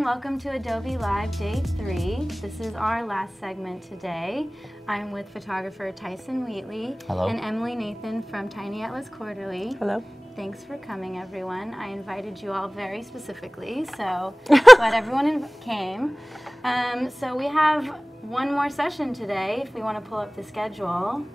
Hi everyone, welcome to Adobe Live Day 3. This is our last segment today. I'm with photographer Tyson Wheatley Hello. and Emily Nathan from Tiny Atlas Quarterly. Hello. Thanks for coming everyone. I invited you all very specifically, so glad everyone in- came. Um, so we have one more session today if we want to pull up the schedule.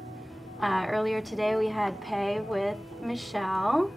Uh, earlier today we had Pei with Michelle.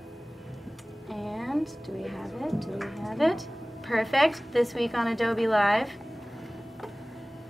And do we have it? Do we have it? Perfect. This week on Adobe Live.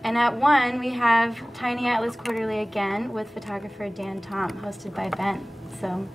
And at 1, we have Tiny Atlas Quarterly again with photographer Dan Tom, hosted by Ben. So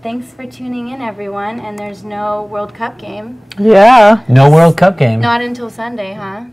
thanks for tuning in, everyone. And there's no World Cup game. Yeah. No World Cup game. Not until Sunday, huh?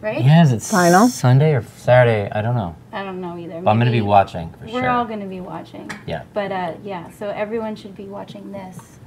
Right? Yeah, is it Final? Sunday or Saturday? I don't know. I don't know either. But I'm gonna be watching for We're sure. all going to be watching. Yeah. But uh, yeah, so everyone should be watching this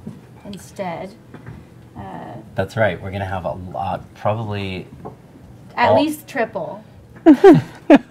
instead. Uh, That's right. We're gonna have a lot, probably. at Oh. least triple.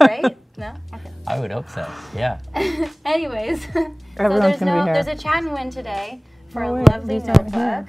right? No? Okay. I would hope so. Yeah. Anyways, so there's gonna be no here. there's a chat and win today for Oh, a lovely notebook.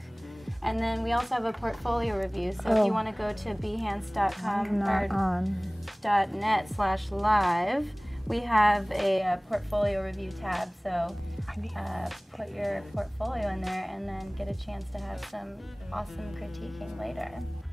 And then we also have a portfolio review. So if Oh. you want to go to behance.com or on. .net slash live, we have a, uh portfolio review tab. So I need- uh, put your portfolio in there and then get a chance to have some awesome critiquing later.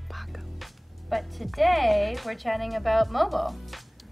Paco. But today we're chatting about mobile.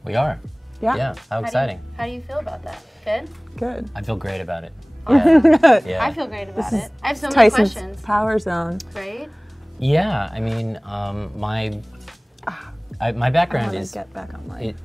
We are. Yeah. Yeah. How How do you- exciting. how do you feel about that? Good? Good. I feel great about it. Yeah. yeah. I feel great about is it. I have so many Tyson's questions, power zone. right? Yeah. I mean, um, my I, my background want to is get back online. it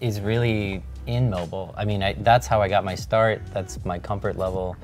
is really in mobile. I mean, I, that's how I got my start. That's my comfort level.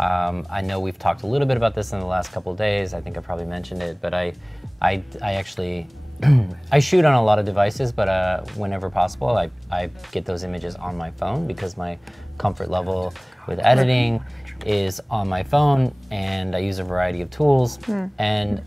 Um, I know we've talked a little bit about this in the last couple days. I think I probably mentioned it, but I, I, I actually, I shoot on a lot of devices, but uh, whenever possible, I, I get those images on my phone because my comfort level with editing is on my phone, and I use a variety of tools. And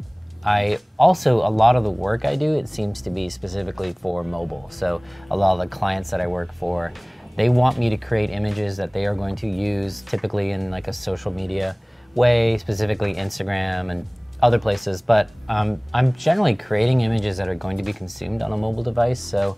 I also, a lot of the work I do, it seems to be specifically for mobile. So a lot of the clients that I work for, they want me to create images that they are going to use typically in like a social media way, specifically Instagram and other places. But um, I'm generally creating images that are going to be consumed on a mobile device. So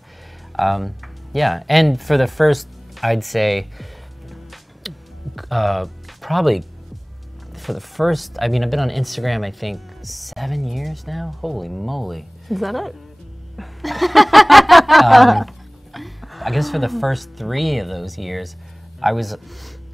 um, yeah, and for the first, I'd say, uh, probably for the first, I mean, I've been on Instagram, I think, seven years now. Holy moly. Is that it? Um, I guess for the first three of those years, I was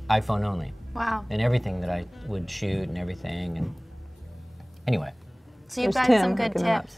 iPhone only. Wow. And everything that I would shoot and everything. And anyway, So you've There's got Tim some good hooking up. tips.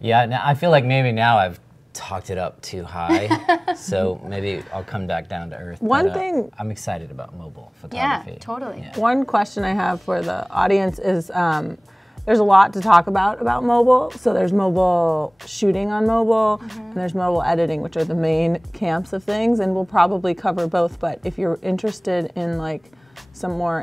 yeah, now I feel like maybe now I've talked it up too high. so maybe I'll come back down to earth. One but, uh, thing- I'm excited about mobile photography. Yeah, photography. totally. Yeah. One question I have for the audience is um, there's a lot to talk about about mobile. So there's mobile shooting on mobile, and there's mobile editing, which are the main camps of things. And we'll probably cover both. But if you're interested in like some more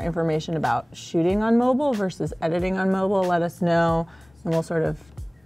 information about shooting on mobile versus editing on mobile, let us know, and we'll sort of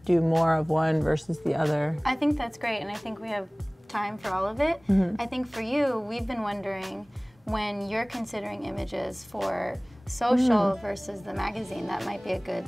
do more of one versus the other. I think that's great, and I think we have time for all of it. Mm-hmm. I think for you, we've been wondering when you're considering images for social Mm. versus the magazine, that might be a good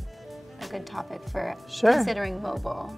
a good topic for Sure. considering mobile.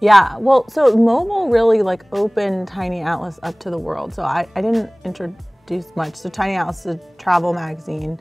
Yeah, well, so mobile really like opened Tiny Atlas up to the world. So I, I didn't introduce much. So Tiny Atlas is a travel magazine,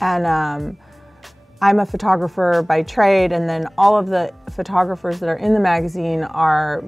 and um, I'm a photographer by trade, and then all of the photographers that are in the magazine are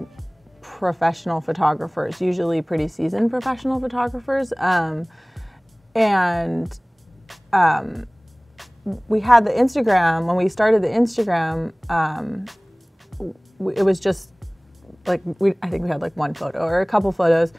professional photographers, usually pretty seasoned professional photographers. Um, and um, we had the Instagram, when we started the Instagram, um, it was just like we I think we had like one photo or a couple photos.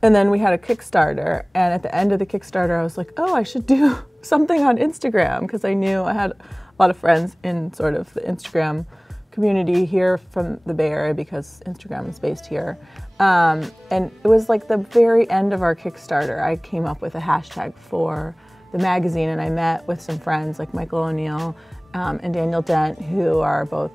And then we had a Kickstarter, and at the end of the Kickstarter, I was like, "Oh, I should do something on Instagram," because I knew I had a lot of friends in sort of the Instagram community here from the Bay Area because Instagram is based here. Um, and it was like the very end of our Kickstarter, I came up with a hashtag for the magazine, and I met with some friends like Michael O'Neill um, and Daniel Dent, who are both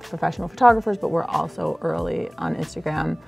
professional photographers, but were also early on Instagram.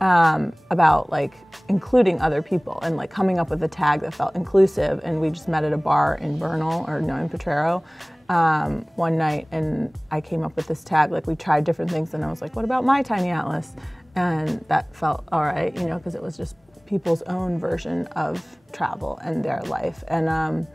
Um, about like including other people and like coming up with a tag that felt inclusive. And we just met at a bar in Bernal or no in Potrero um, one night, and I came up with this tag. Like we tried different things, and I was like, "What about my tiny atlas?" And that felt all right, you know, because it was just people's own version of travel and their life. And um,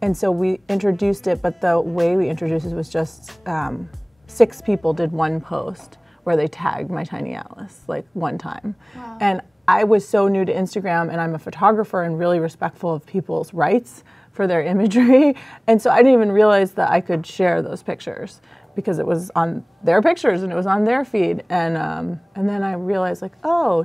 and so we introduced it, but the way we introduced it was just um, six people did one post where they tagged my tiny atlas like one time. Wow. And I was so new to Instagram and I'm a photographer and really respectful of people's rights for their imagery. And so I didn't even realize that I could share those pictures because it was on their pictures and it was on their feed. And, um, and then I realized like, oh,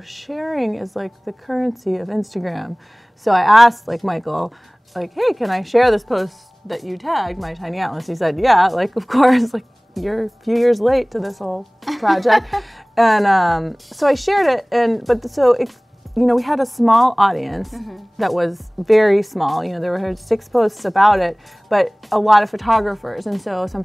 sharing is like the currency of Instagram. So I asked like Michael, like, hey, can I share this post that you tagged, my tiny atlas? He said, yeah, like, of course, like, you're a few years late to this whole project. and um, so I shared it, and but so it, you know, we had a small audience mm-hmm. that was very small. You know, there were six posts about it, but a lot of photographers, and so some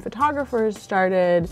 photographers started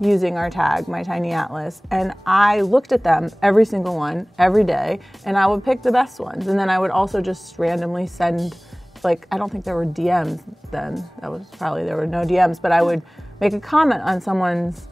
using our tag, My Tiny Atlas, and I looked at them, every single one, every day, and I would pick the best ones. And then I would also just randomly send, like, I don't think there were DMs then. That was probably, there were no DMs, but I would make a comment on someone's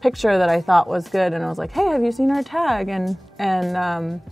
picture that I thought was good, and I was like, hey, have you seen our tag? And, and, um,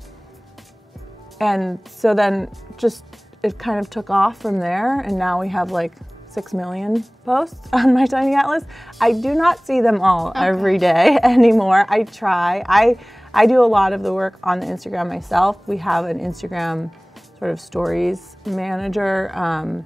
and so then just it kind of took off from there, and now we have like six million posts on my tiny atlas. I do not see them all okay. every day anymore. I try. I I do a lot of the work on the Instagram myself. We have an Instagram sort of stories manager, um,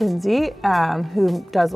Lindsay, um, who does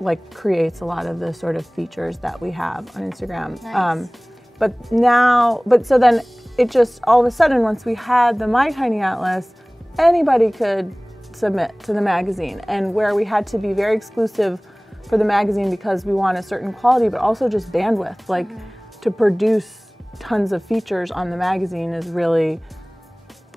like creates a lot of the sort of features that we have on Instagram. Nice. Um, but now, but so then it just all of a sudden once we had the My Tiny Atlas, anybody could submit to the magazine and where we had to be very exclusive for the magazine because we want a certain quality but also just bandwidth like mm-hmm. to produce tons of features on the magazine is really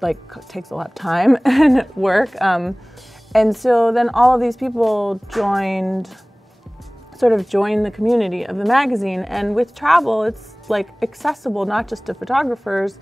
like takes a lot of time and work um, and so then all of these people joined sort of joined the community of the magazine and with travel it's like accessible not just to photographers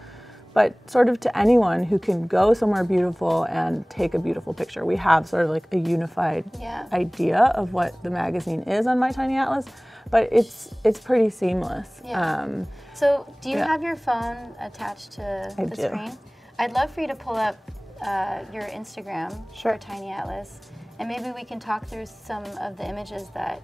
but sort of to anyone who can go somewhere beautiful and take a beautiful picture. We have sort of like a unified yeah. idea of what the magazine is on My Tiny Atlas, but it's it's pretty seamless. Yeah. Um, so, do you yeah. have your phone attached to I the do. screen? I'd love for you to pull up uh, your Instagram sure. for Tiny Atlas, and maybe we can talk through some of the images that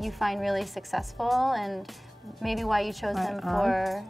you find really successful and maybe why you chose right them for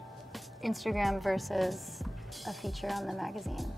Instagram versus a feature on the magazine?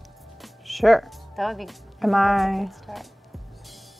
Sure. That would be. Am I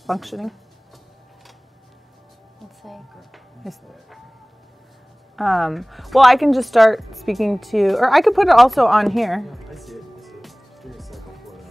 functioning? Let's see. Um, well, I can just start speaking to, or I could put it also on here.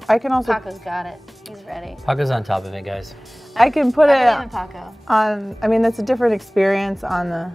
I can also. Paco's got it. He's ready. Paco's on top of it, guys. I can put I it Paco. on. I mean, that's a different experience on the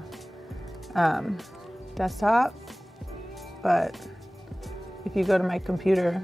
um, desktop but if you go to my computer,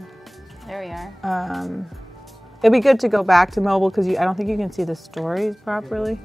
there we are. Um, it'd be good to go back to mobile because I don't think you can see the stories properly.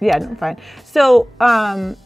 Yeah, no, fine. So, um,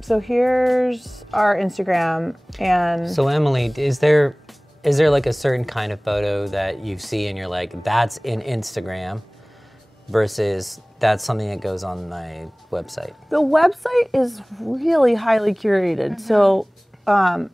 so here's our Instagram, and so Emily, is there is there like a certain kind of photo that you see and you're like, that's in Instagram, versus that's something that goes on my website. The website is really highly curated. Mm-hmm. So, um,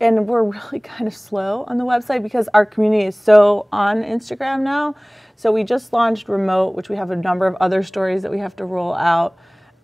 and we're really kind of slow on the website because our community is so on Instagram now. So we just launched Remote, which we have a number of other stories that we have to roll out.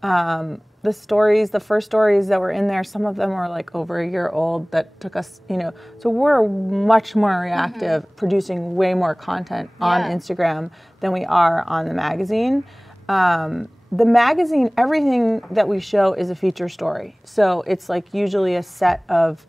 Um, the stories, the first stories that were in there, some of them were like over a year old that took us, you know, so we're much more reactive, mm-hmm. producing way more content on yeah. Instagram than we are on the magazine. Um, the magazine, everything that we show is a feature story. So it's like usually a set of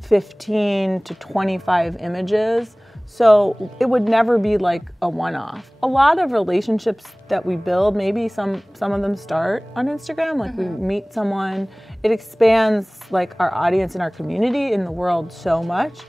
15 to 25 images so it would never be like a one-off. A lot of relationships that we build, maybe some some of them start on Instagram. Like mm-hmm. we meet someone, it expands like our audience and our community in the world so much.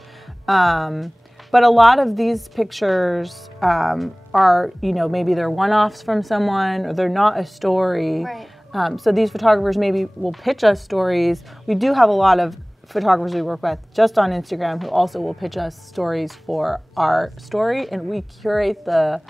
Um, but a lot of these pictures um, are, you know, maybe they're one-offs from someone or they're not a story. Right. Um, so these photographers maybe will pitch us stories. We do have a lot of photographers we work with just on Instagram who also will pitch us stories for our story, and we curate the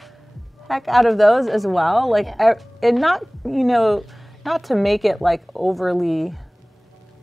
heck out of those as well. Like, Yeah. I- and not you know, not to make it like overly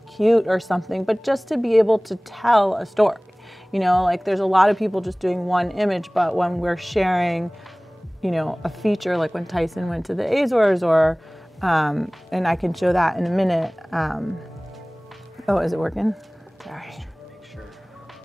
cute or something, but just to be able to tell a story. You know, like there's a lot of people just doing one image, but when we're sharing, you know, a feature like when Tyson went to the Azores, or, um, and I can show that in a minute. Um, oh, is it working? Sorry. Make sure.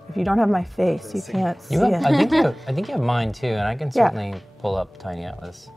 If you don't have my face, you can't see You have, it. I think you have, I think you have mine too, and I can Yeah. certainly pull up Tiny Atlas.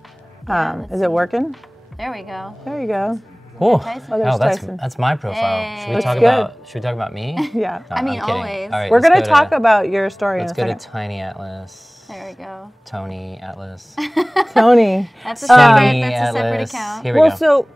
Um, is it working? There we go. There you go. Oh, Tyson. Oh, oh, that's Tyson. that's my profile. Should we Hey. talk good. about Should we talk about me? Yeah. No, I mean, always. All right, We're let's gonna go talk to, about your story Let's in go a to. Tiny Atlas. There we go. Tony Atlas. Tony. That's a Tony separate. That's a separate Atlas. account. Here we Well, go. so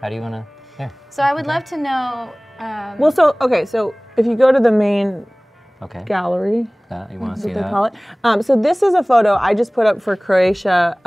How do you want to? Here. So I would love to know. Um, well, so okay, so if you go to the main Okay. gallery, That you want to see they that? call it. Um, so this is a photo I just put up for Croatia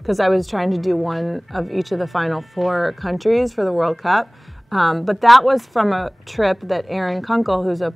because I was trying to do one of each of the final four countries for the World Cup. Um, but that was from a trip that Aaron Kunkel, who's a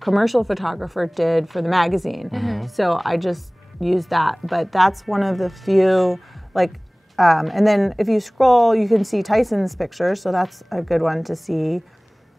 commercial photographer, did for the magazine. So I just used that. But that's one of the few, like, um, and then if you scroll, you can see Tyson's picture. So that's a good one to see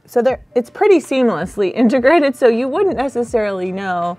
so there it's pretty seamlessly integrated so you wouldn't necessarily know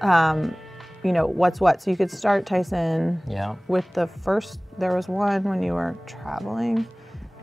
um, you know what's what so you could start tyson Yeah. with the first there was one when you were traveling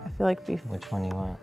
i feel like before Which one do you want?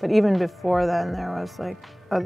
but even before then there was like a,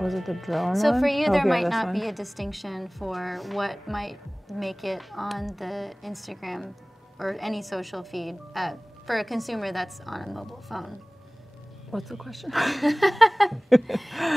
was it the drone so one? for you, Oh, there here, might not one. be a distinction for what might make it on the Instagram or any social feed uh, for a consumer that's on a mobile phone. What's the question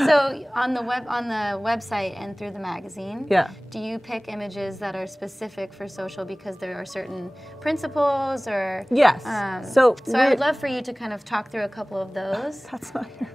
So on the web on the website and through the magazine, yeah do you pick images that are specific for social because there are certain principles or yes um, so so I would love for you to kind of talk through a couple of those. that's not here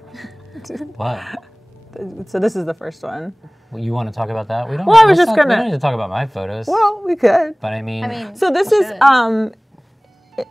What? so this is the first one Well, you want to talk about that? We don't. Well, I was just not- gonna- don't need to talk about my photos. well we could but I mean, I mean, So this is, um,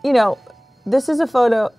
you know, this is a photo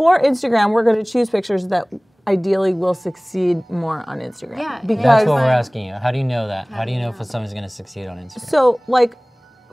for Instagram. We're going to choose pictures that ideally will succeed more on Instagram. Yeah, because that's what we're asking you. How do you know that? How do you know if someone's going to succeed on Instagram? so like,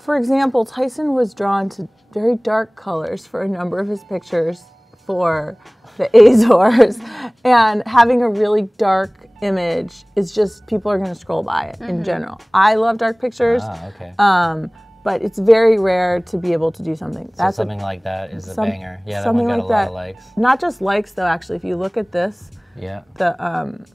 for example, Tyson was drawn to very dark colors for a number of his pictures for the Azores, and having a really dark image is just people are going to scroll by it in general. I love dark pictures. ah, okay. Um, but it's very rare to be able to do something. so That's a something like that is a some- banger. Yeah, that something one got like a lot that. of likes. Not just likes though, actually. If you look at this, Yeah, the um,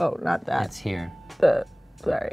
oh, not that. it's here. the sorry,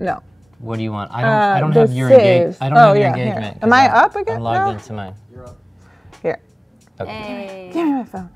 no. What do you want? I don't. I Uh, don't have your engagement. I don't Oh, have your yeah, here. engagement. Am 'cause I I'm- up again? I'm logged No? into mine. You're up. Here, Okay. Hey. give me my phone.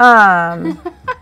Um,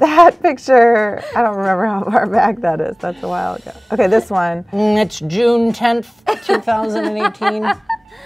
that picture. I don't remember how far back that is. That's a while ago. Okay, this one. Mm, it's June 10th, 2018.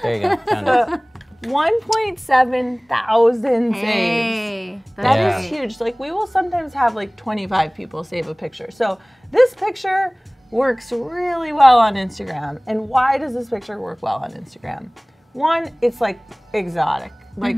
there you go. Found it. 1.7 thousand saves. Hey, That Yeah. is huge. Like we will sometimes have like 25 people save a picture. So this picture works really well on Instagram. And why does this picture work well on Instagram? One, it's like exotic. Like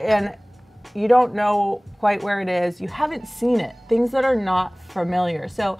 and you don't know quite where it is. You haven't seen it. Things that are not familiar. So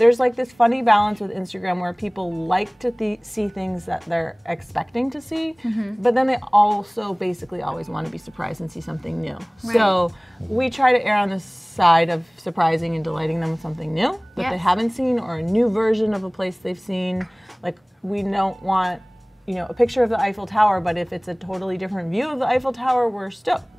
there's like this funny balance with Instagram where people like to th- see things that they're expecting to see, mm-hmm. but then they also basically always want to be surprised and see something new. So we try to err on the side of surprising and delighting them with something new that they haven't seen or a new version of a place they've seen. Like we don't want you know, a picture of the Eiffel Tower, but if it's a totally different view of the Eiffel Tower, we're stoked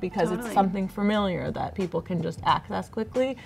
because Totally. it's something familiar that people can just access quickly.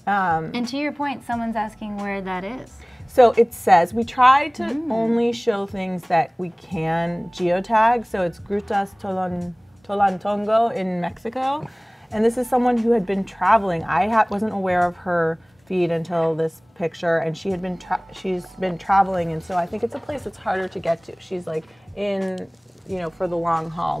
Um, And to your point, someone's asking where that is. so it says we try to Mm. only show things that we can geotag. So it's Grutas Tolan, Tolantongo in Mexico. And this is someone who had been traveling. I ha- wasn't aware of her feed until this picture and she had been tra- she's been traveling and so I think it's a place that's harder to get to. She's like in, you know, for the long haul,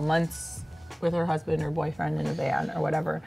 months with her husband or boyfriend in a van or whatever.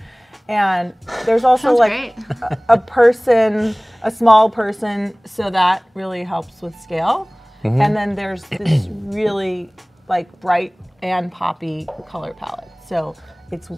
And there's also Sounds like great. a person, a small person, so that really helps with scale. Mm-hmm. And then there's this really like bright and poppy color palette. So it's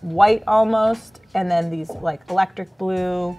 white almost, and then these like electric blue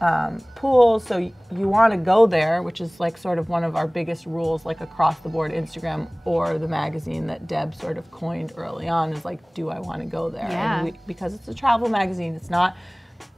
um, pools. So you want to go there, which is like sort of one of our biggest rules, like across the board Instagram or the magazine that Deb sort of coined early on is like, do I want to go there? Yeah. And we, because it's a travel magazine, it's not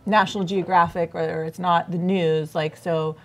National Geographic or it's not the news. Like, so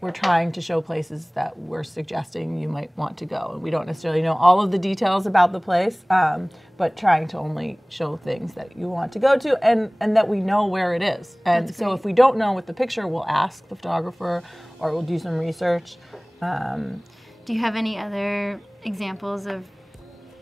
we're trying to show places that we're suggesting you might want to go. And we don't necessarily know all of the details about the place, um, but trying to only show things that you want to go to and, and that we know where it is. And so if we don't know with the picture, we'll ask the photographer or we'll do some research. Um, Do you have any other examples of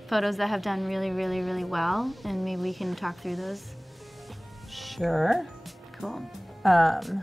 photos that have done really, really, really well? And maybe we can talk through those. sure. Cool. Um,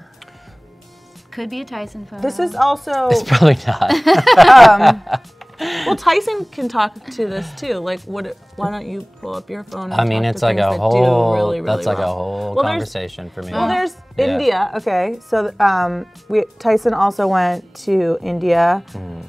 Could be a Tyson phone. this is also. It's probably not. Well, Tyson can talk to this too. Like, what? Why don't you pull up your phone? And I mean, talk it's to like a that whole. really, really that's like a whole Well, conversation for me. Well, there's Yeah. India. Okay, so um, we Tyson also went to India Mm.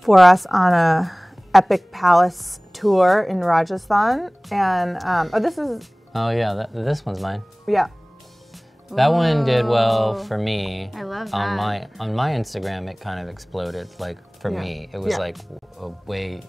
for us on a epic palace tour in Rajasthan, and um, oh, this is oh yeah, that, this one's mine. yeah. That one did well for me. I love that. On my on my Instagram, it kind of exploded. Like for Yeah. me, it was Yeah. like way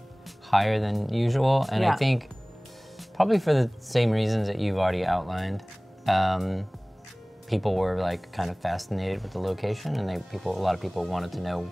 higher than usual, and Yeah. I think probably for the same reasons that you've already outlined. Um, people were like kind of fascinated with the location, and they people a lot of people wanted to know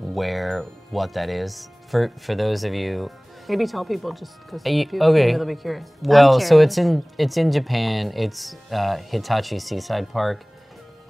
where what that is. For for those of you Maybe tell people just because people okay. they'll be curious. Well, so it's in it's in Japan. It's uh, Hitachi Seaside Park.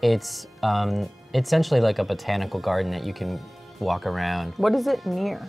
It's um, essentially like a botanical garden that you can walk around. What is it near?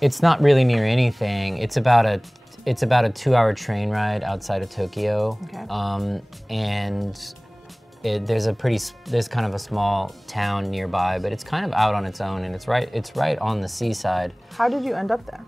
It's not really near anything. It's about a it's about a two-hour train ride outside of Tokyo. Okay. Um, and it, there's a pretty there's kind of a small town nearby, but it's kind of out on its own, and it's right it's right on the seaside. How did you end up there?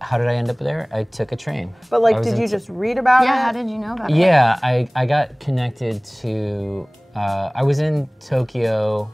How did I end up there? I took a train. But like, did you just read about it? Yeah, how did you know about it? Yeah, I, I got connected to, uh, I was in Tokyo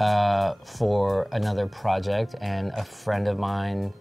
uh, for another project, and a friend of mine,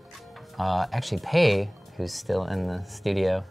uh, actually Pei, who's still in the studio.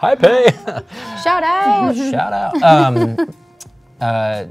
Hi, Pei. Shout out! Shout out. Um, uh,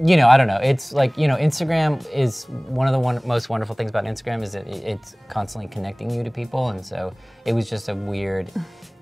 you know, I don't know. It's like you know, Instagram is one of the one, most wonderful things about Instagram is that it, it's constantly connecting you to people, and so it was just a weird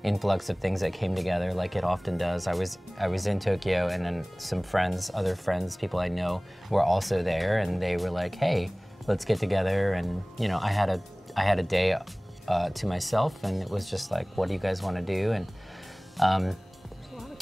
influx of things that came together, like it often does. I was I was in Tokyo, and then some friends, other friends, people I know, were also there, and they were like, "Hey, let's get together." And you know, I had a I had a day uh, to myself, and it was just like, "What do you guys want to do?" And um,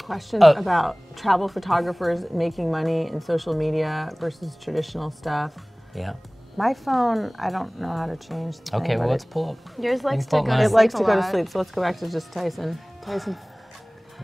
Question Oh. about travel photographers making money in social media versus traditional stuff. yeah. My phone, I don't know how to change. The Okay, thing, well, but let's it, pull up. Yours likes to go to it sleep likes a to go to sleep. So let's go back to just Tyson. Tyson.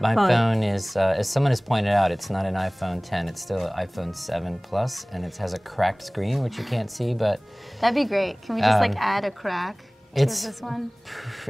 My Fine. phone is, uh, as someone has pointed out, it's not an iPhone 10. It's still an iPhone 7 Plus, and it has a cracked screen, which you can't see, but That'd be great. Can we just like Um, add a crack to it's- this one?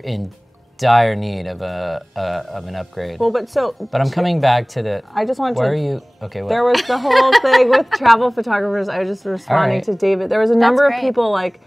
in dire need of a uh, of an upgrade. Well, but so but I'm coming back to the. I just wanted Where to. are you? Okay, what? There was the whole thing with travel photographers. I was just responding right. to David. There was a number of people like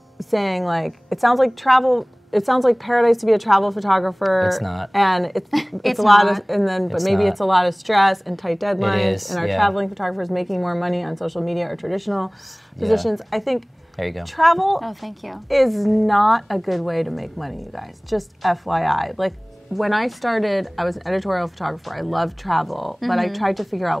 saying like it sounds like travel. It sounds like paradise to be a travel photographer. It's not. and it's it's, It's a lot not. of and then but It's maybe not. it's a lot of stress and tight deadlines is, and our yeah. traveling photographers making more money on social media or traditional positions. I think there you go. travel Oh, thank you. is not a good way to make money, you guys. Just FYI. Like when I started, I was an editorial photographer. I loved travel, but I tried to figure out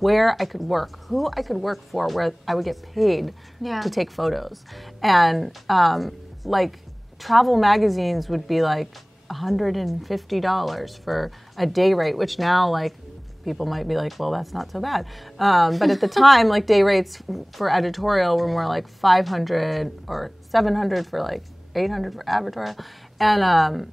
where I could work, who I could work for, where I would get paid Yeah. to take photos. And um, like travel magazines would be like $150 for a day rate, which now like people might be like, well, that's not so bad. Um, but at the time, like day rates for editorial were more like 500 or 700 for like 800 for advertorial. And um,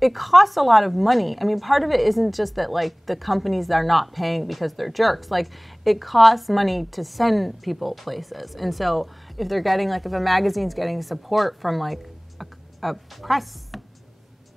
it costs a lot of money. I mean, part of it isn't just that like the companies that are not paying because they're jerks. Like it costs money to send people places. And so if they're getting like if a magazine's getting support from like a, a press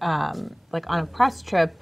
um, like on a press trip,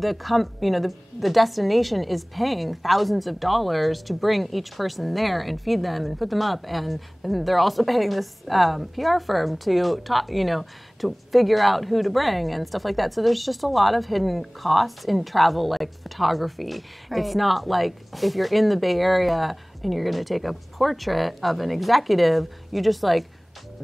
the com- you know the, the destination is paying thousands of dollars to bring each person there and feed them and put them up. And, and they're also paying this um, PR firm to talk you know to figure out who to bring and stuff like that. So there's just a lot of hidden costs in travel like photography. Right. it's not like if you're in the Bay Area and you're going to take a portrait of an executive you just like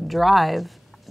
drive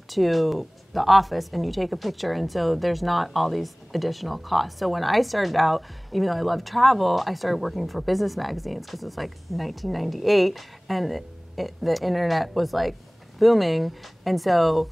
to the office and you take a picture and so there's not all these additional costs. So when i started out even though i love travel i started working for business magazines because it's like 1998 and it, it, the internet was like booming and so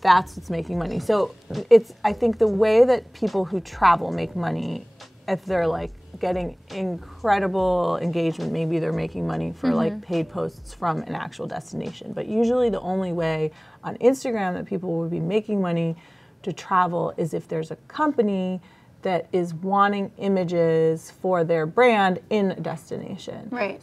that's what's making money. So it's i think the way that people who travel make money if they're like getting incredible engagement maybe they're making money for like mm-hmm. paid posts from an actual destination. But usually the only way on instagram that people would be making money to travel is if there's a company that is wanting images for their brand in a destination Right.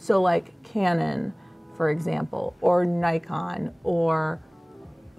so like canon for example or nikon or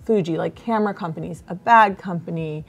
Fuji, like camera companies, a bag company,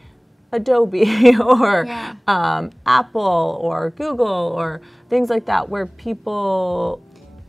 Adobe, or Yeah. um, Apple, or Google, or things like that, where people,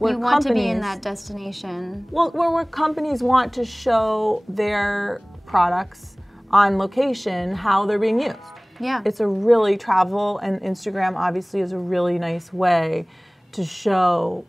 where you want to be in that destination. well, where, where companies want to show their products on location how they're being used. Yeah. It's a really travel and Instagram obviously is a really nice way to show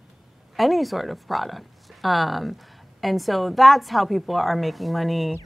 any sort of product. Um, and so that's how people are making money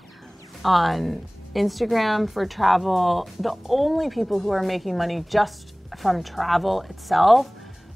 on Instagram for travel. The only people who are making money just from travel itself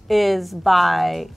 is by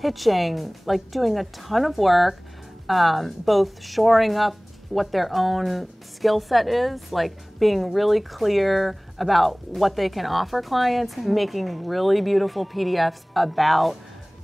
pitching, like doing a ton of work, um, both shoring up what their own skill set is, like being really clear about what they can offer clients, making really beautiful PDFs about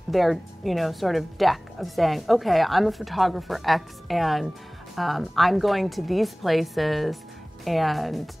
their, you know, sort of deck of saying, okay, I'm a photographer X and um, I'm going to these places and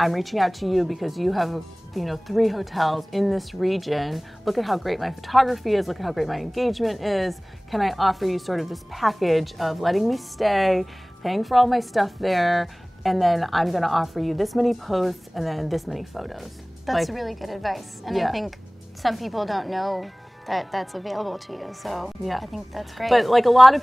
I'm reaching out to you because you have, you know, three hotels in this region. Look at how great my photography is. Look at how great my engagement is. Can I offer you sort of this package of letting me stay, paying for all my stuff there, and then I'm going to offer you this many posts and then this many photos. That's Like, really good advice. And Yeah. I think some people don't know that that's available to you. So Yeah. I think that's great. But like a lot of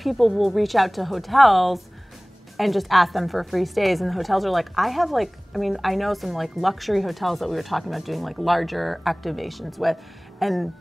people will reach out to hotels and just ask them for free stays and the hotels are like I have like I mean I know some like luxury hotels that we were talking about doing like larger activations with and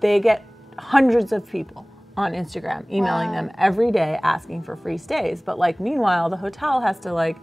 they get hundreds of people on Instagram emailing Wow. them every day asking for free stays but like meanwhile the hotel has to like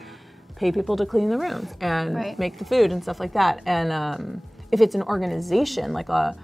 pay people to clean the rooms and Right. make the food and stuff like that and um, if it's an organization like a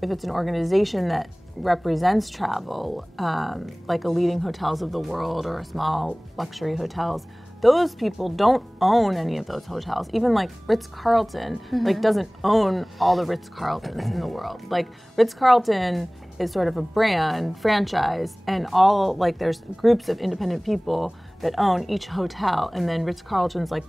if it's an organization that represents travel, um, like a leading hotels of the world or a small luxury hotels, those people don't own any of those hotels. Even like Ritz Carlton, like doesn't own all the Ritz Carltons in the world. Like Ritz Carlton is sort of a brand franchise, and all like there's groups of independent people that own each hotel, and then Ritz Carlton's like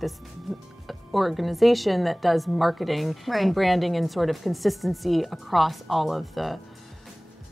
this organization that does marketing Right. and branding and sort of consistency across all of the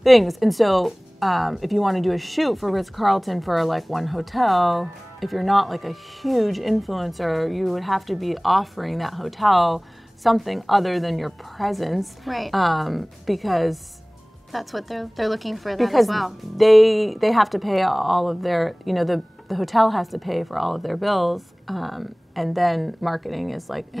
things. And so, um, if you want to do a shoot for Ritz Carlton for like one hotel, if you're not like a huge influencer, you would have to be offering that hotel something other than your presence, Right. Um, because that's what they're they're looking for because as well. they they have to pay all of their you know the the hotel has to pay for all of their bills um, and then marketing is like an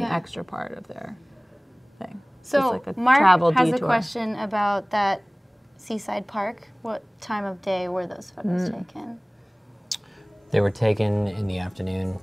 extra part of their thing So it's like a Mark travel has detour. a question about that seaside park. What time of day were those photos Mm. taken? They were taken in the afternoon.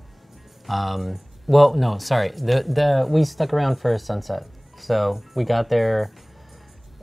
Um, well, no, sorry. The the we stuck around for sunset, so we got there.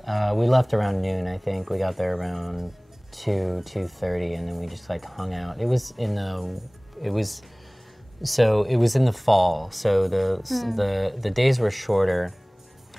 Uh, we left around noon, I think. We got there around two two thirty, and then we just like hung out. It was in the, it was, so it was in the fall. So the the the days were shorter.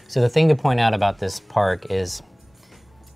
So the thing to point out about this park is,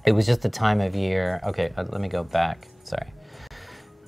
it was just the time of year. Okay, uh, let me go back. Sorry.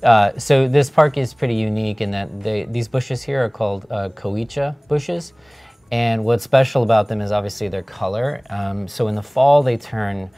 Uh, so this park is pretty unique in that they, these bushes here are called uh, kochia bushes, and what's special about them is obviously their color. Um, so in the fall they turn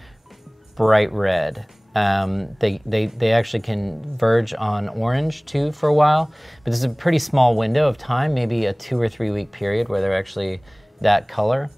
bright red. Um, they, they, they actually can verge on orange too for a while, but this is a pretty small window of time, maybe a two or three week period where they're actually that color.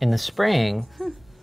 In the spring,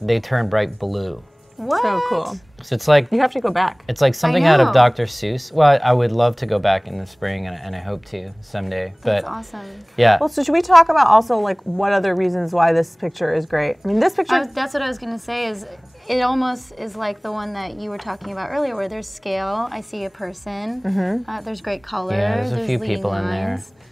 they turn bright blue. What? So cool. So it's like You have to go back. it's like something out of Dr. Seuss. Well, I would love to go back in the spring, and, and I hope to someday. That's But awesome. yeah, Well, so should we talk about also like what other reasons why this picture is great? I mean, this picture. Was- that's what I was going to say. Is it almost is like the one that you were talking about earlier, where there's scale. I see a person. Mm-hmm. Uh, there's great color. Yeah, there's a few leading people in there.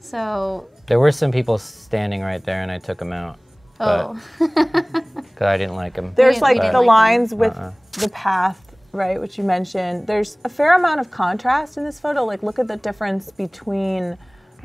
So, there were some people standing right there, and I took them out oh, because I didn't like them. There's like the like them. lines with Uh-uh. the path, right, which you mentioned. There's a fair amount of contrast in this photo. Like, look at the difference between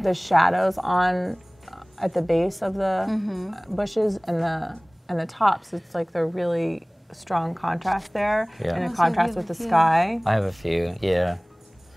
the shadows on uh, at the base of the Mm-hmm. uh, bushes and the and the tops. It's like they're really strong contrast there, Yeah. and Oh, a contrast with the few. sky. I have a few. Yeah.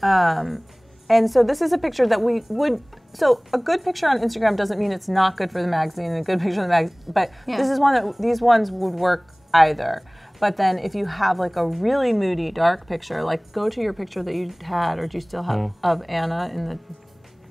Um, And so this is a picture that we would. So a good picture on Instagram doesn't mean it's not good for the magazine. and A good picture on the mag, but Yeah. this is one that these ones would work either. But then if you have like a really moody, dark picture, like go to your picture that you had, or do you still have of Anna in the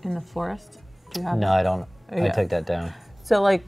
in the forest? Do you have? No, I don't. I Yeah. took that down. So like,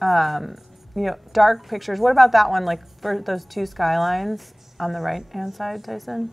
um, you know, dark pictures. What about that one? Like for those two skylines on the right hand side, Tyson.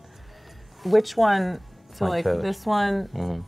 Which one? So My like coach. this one. h-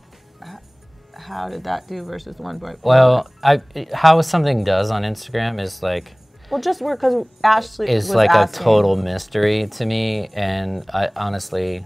How did that do versus the one bright? Well, I how something does on Instagram is like well, just work because Ashley is was like asking. a total mystery to me, and I honestly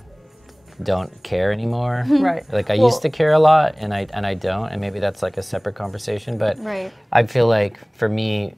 don't care anymore. right. Like I Well, used to care a lot, and I and I don't, and maybe that's like a separate conversation. But Right. I feel like for me,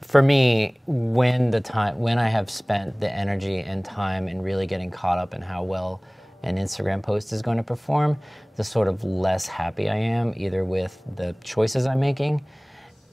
for me, when the time when I have spent the energy and time and really getting caught up in how well an Instagram post is going to perform, the sort of less happy I am, either with the choices I'm making,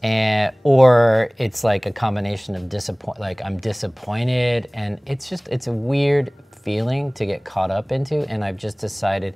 and or it's like a combination of disappoint like I'm disappointed and it's just it's a weird feeling to get caught up into and I've just decided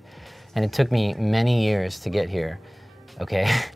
and it took me many years to get here okay?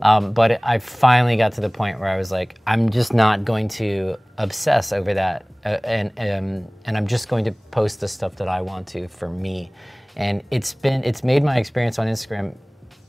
Um, but I finally got to the point where I was like I'm just not going to obsess over that uh, and um, and I'm just going to post the stuff that I want to for me and it's been it's made my experience on Instagram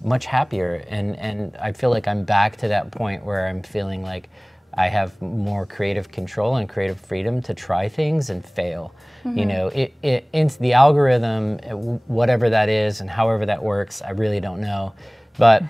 much happier and and I feel like I'm back to that point where I'm feeling like I have more creative control and creative freedom to try things and fail. You know, it, it it's the algorithm, whatever that is, and however that works, I really don't know. But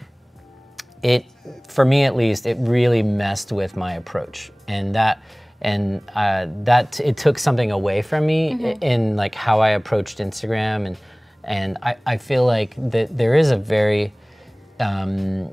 it, for me at least, it really messed with my approach, and that and uh, that it took something away from me i- in like how I approached Instagram, and and I, I feel like that there is a very um,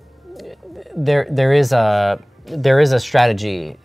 there there is a there is a strategy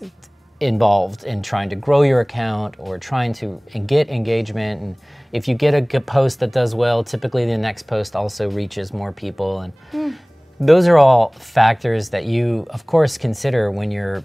involved in trying to grow your account or trying to get engagement. And if you get a good post that does well typically the next post also reaches more people. And those are all factors that you of course consider when you're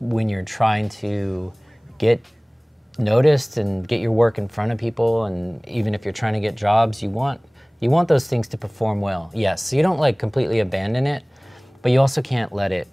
when you're trying to get noticed and get your work in front of people and even if you're trying to get jobs you want you want those things to perform well. Yes so you don't like completely abandon it but you also can't let it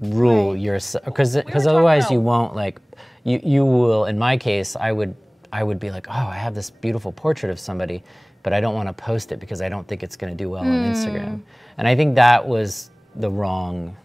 rule Right. your because because talking otherwise you won't like you you will in my case I would I would be like oh I have this beautiful portrait of somebody but I don't want to post it because I don't think it's going to do well on Instagram. And I think that was the wrong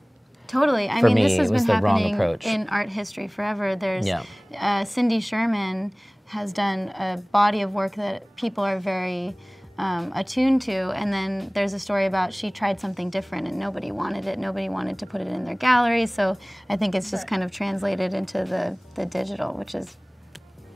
Totally. I For mean, me, this has been happening in art history forever. There's Yeah. uh, Cindy Sherman has done a body of work that people are very um, attuned to, and then there's a story about she tried something different and nobody wanted it. Nobody wanted to put it in their gallery. So I think it's just kind of translated into the the digital, which is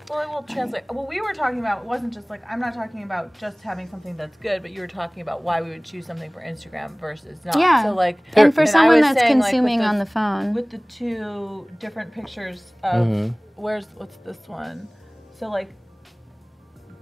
Well, it will translate. What we were talking about wasn't just like I'm not talking about just having something that's good, but you were talking about why we would choose something for Instagram versus not. yeah. So like, and for I someone that's saying, like, consuming the- on the phone, with the two different pictures of Mm-hmm. where's what's this one? So like,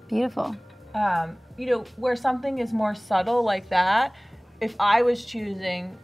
beautiful. um, you know, where something is more subtle like that. If I was choosing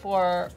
for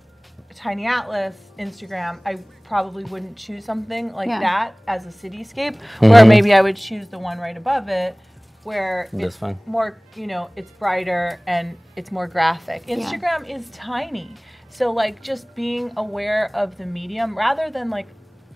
Tiny Atlas Instagram, I probably wouldn't choose something like Yeah. that as a cityscape, where maybe I would choose the one right above it, where This it's one? more, you know, it's brighter and it's more graphic. Instagram is tiny, so like just being aware of the medium rather than like,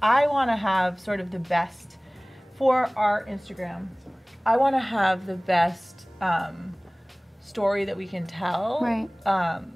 I want to have sort of the best for our Instagram. I want to have the best um, story that we can tell Right. um,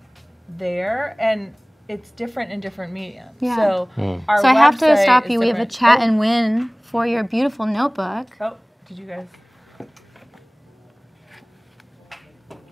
there, and it's different in different mediums. Yeah. So our So I have to stop you. We have a chat oh, and win for your beautiful notebook. Oh, did you guys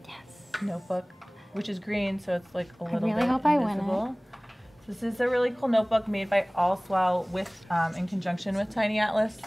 Yes. notebook, which is green, so it's like a little I really bit hope I win it. invisible. This is a really cool notebook made by Allswell with um, in conjunction with Tiny Atlas.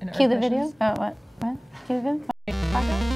and Cue the video. Oh, what? What? Cue the video.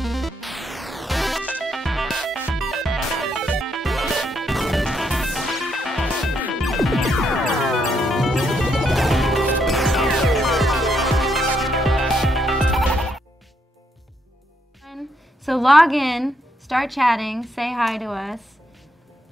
Log in, start chatting, say hi to us,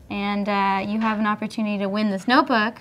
and uh, you have an opportunity to win this notebook,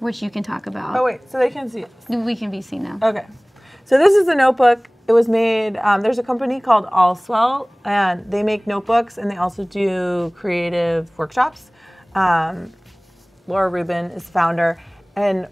which you can talk about. Oh wait, so they can see it. We can be seen now. Okay. So this is a notebook. It was made, um, there's a company called Allswell, and they make notebooks and they also do creative workshops. Um, Laura Rubin is founder. And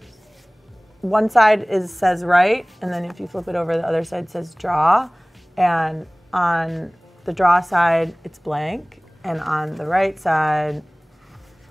one side is says write, and then if you flip it over, the other side says draw. And on the draw side, it's blank. And on the right side,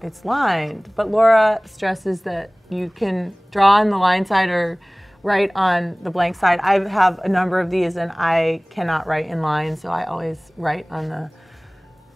it's lined. But Laura stresses that you can draw on the line side or write on the blank side. I have a number of these and I cannot write in line, so I always write on the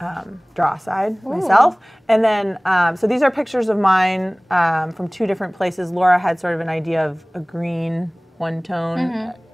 um, draw side myself. And then, um, so these are pictures of mine um, from two different places. Laura had sort of an idea of a green one tone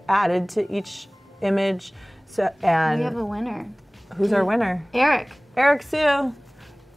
added to each image. So, and We have a winner. who's our winner? Eric. Eric Sue.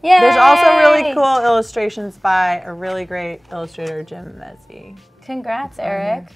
Yay! There's also really cool illustrations by a really great illustrator, Jim Mezzi. Congrats, Eric.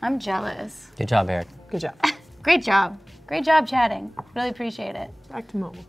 I'm jealous. Good job, Eric. Good job. Great job. Great job chatting. Really appreciate it. Back to mobile.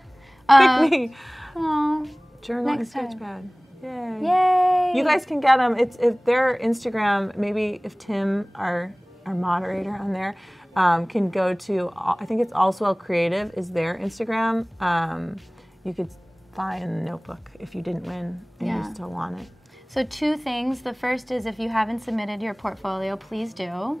Um, Pick me. Aw, Journal and next time. Sketchpad. Yay. yay. You guys can get them. It's if their Instagram. Maybe if Tim, our our moderator on there, um, can go to. I think it's Allswell Creative is their Instagram. Um, you could find the notebook if you didn't win and Yeah. you still want it. So two things. The first is if you haven't submitted your portfolio, please do.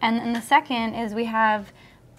And then the second is we have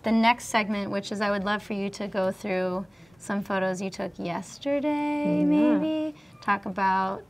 the next segment, which is I would love for you to go through some photos you took yesterday, maybe talk about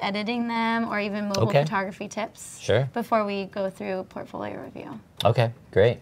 editing them or even mobile Okay. photography tips. Sure. Before we go through portfolio review. Okay, great.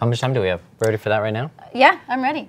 How much time do we have? Ready for that right now? Yeah, I'm ready.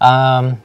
Um,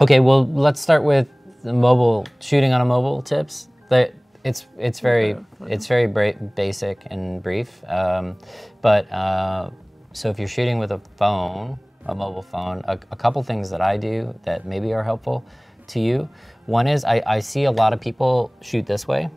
okay, well, let's start with the mobile shooting on a mobile tips. That it's it's very it's very bra- basic and brief. Um, but uh, so if you're shooting with a phone, a mobile phone, a, a couple things that I do that maybe are helpful to you. One is I, I see a lot of people shoot this way,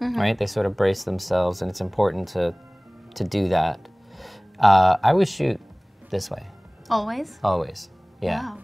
right? They sort of brace themselves, and it's important to to do that. Uh, I would shoot this way Always. always. Yeah.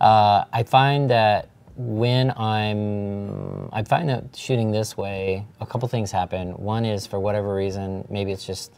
Wow. Uh, I find that when I'm, I find that shooting this way, a couple things happen. One is for whatever reason, maybe it's just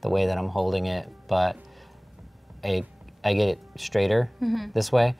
the way that I'm holding it, but I, I get it straighter this way.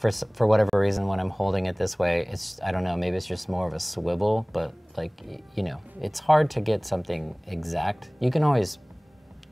For, for whatever reason, when I'm holding it this way, it's, I don't know, maybe it's just more of a swivel, but like, you know, it's hard to get something exact. You can always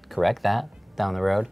correct that down the road.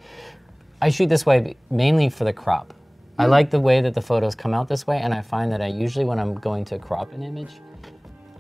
I shoot this way mainly for the crop. I hmm. like the way that the photos come out this way, and I find that I usually, when I'm going to crop an image,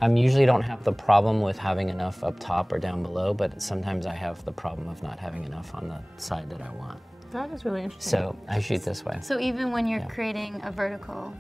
I'm usually don't have the problem with having enough up top or down below, but sometimes I have the problem of not having enough on the side that I want. That is really interesting. So I shoot this way. So even when you're Yeah. creating a vertical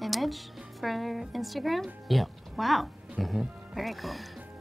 image for Instagram? Yeah. Wow. Mm-hmm. Very cool.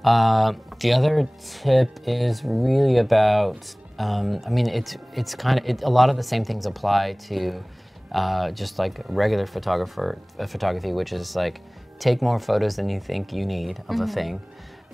Uh, the other tip is really about. Um, I mean, it's it's kind of it, a lot of the same things apply to uh, just like regular photographer uh, photography, which is like take more photos than you think you need of a thing.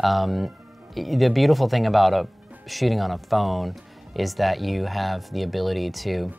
Um, the beautiful thing about a shooting on a phone is that you have the ability to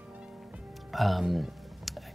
um,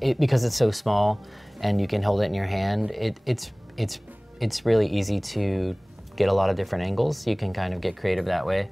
it, because it's so small and you can hold it in your hand, it, it's it's it's really easy to get a lot of different angles. You can kind of get creative that way.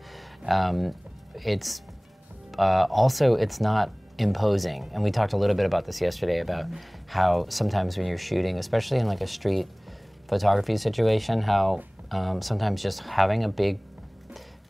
Um, it's uh, also it's not imposing, and we talked a little bit about this yesterday about how sometimes when you're shooting, especially in like a street photography situation, how um, sometimes just having a big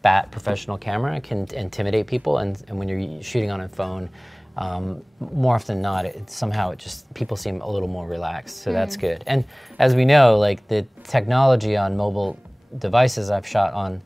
fat professional camera can intimidate people and, and when you're shooting on a phone um, more often than not, it, somehow it just people seem a little more relaxed. So that's good. And as we know, like the technology on mobile devices, I've shot on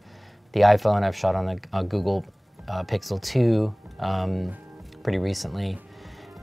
the iPhone, I've shot on a, a Google uh, Pixel 2 um, pretty recently.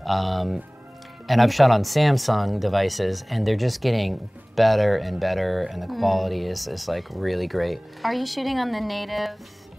Um, and I've shot on Samsung devices, and they're just getting better and better, and the quality is, is like really great. Are you shooting on the native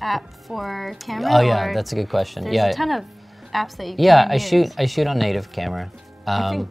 app for camera? Oh yeah, or that's a good question. There's yeah, a ton of apps that you can yeah, I use. shoot I shoot on native camera. I Um, think,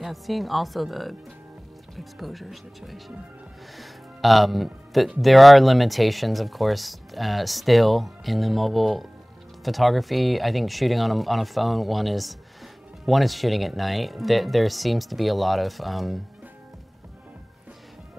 yeah, seeing also the exposure situation. Um, th- there are limitations, of course, uh, still in the mobile photography. I think shooting on a, on a phone, one is one is shooting at night. There, there seems to be a lot of um,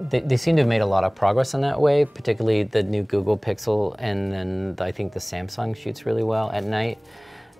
they, they seem to have made a lot of progress in that way, particularly the new Google Pixel, and then I think the Samsung shoots really well at night.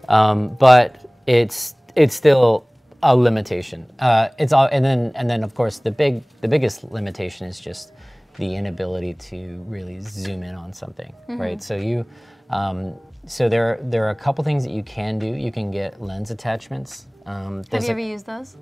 Um, but it's it's still a limitation. Uh, it's all, and then and then of course the big the biggest limitation is just the inability to really zoom in on something, right? So you, um, so there there are a couple things that you can do. You can get lens attachments. Um, Have you a- ever used those?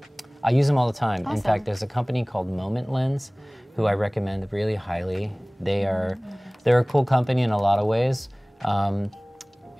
I use them all the time. In fact, there's a company called Moment Lens, who I recommend really highly. They are, they're a cool company in a lot of ways. Um,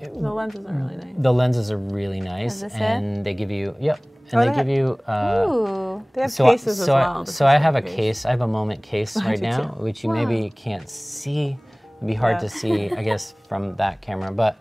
The lenses are really nice. the lenses are really nice, this it? and they give you, yep, and Oh, they they give you. Uh, Ooh. They have so I- cases so as I, well. so I have a case. I have a Moment case right now, too. which you maybe can't see. It'd be hard Yeah. to see, I guess, from that camera, but.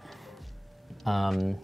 Um,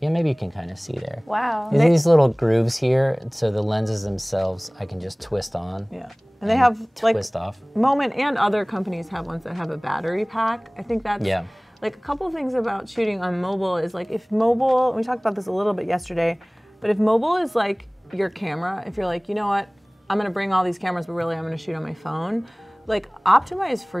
yeah, maybe you can kind of see there. Wow. There's these little grooves here, so the lenses themselves I can just twist on, Yeah, and they have like twist off. Moment and other companies have ones that have a battery pack. I think that's Yeah. like a couple things about shooting on mobile is like if mobile, we talked about this a little bit yesterday, but if mobile is like your camera, if you're like, you know what, I'm gonna bring all these cameras, but really I'm gonna shoot on my phone, like optimize for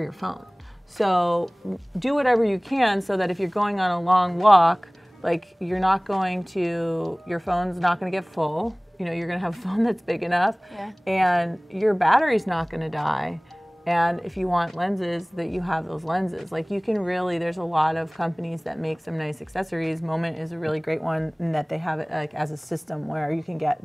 your phone. So do whatever you can so that if you're going on a long walk, like you're not going to, your phone's not gonna get full. You know, you're gonna have a phone that's big enough Yeah. and your battery's not gonna die. And if you want lenses, that you have those lenses. Like you can really, there's a lot of companies that make some nice accessories. Moment is a really great one in that they have it like as a system where you can get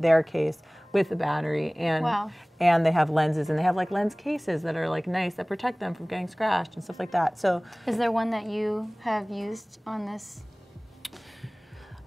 their case with the battery and Wow. and they have lenses and they have like lens cases that are like nice that protect them from getting scratched and stuff like that. So Is there one that you have used on this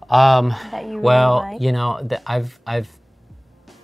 Um, that you well, really like? you know, the, I've I've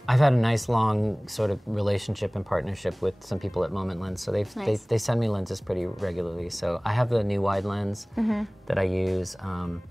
I've had a nice long sort of relationship and partnership with some people at Moment Lens, so they've, they Nice. they send me lenses pretty regularly. So I have the new wide lens Mm-hmm. that I use. Um,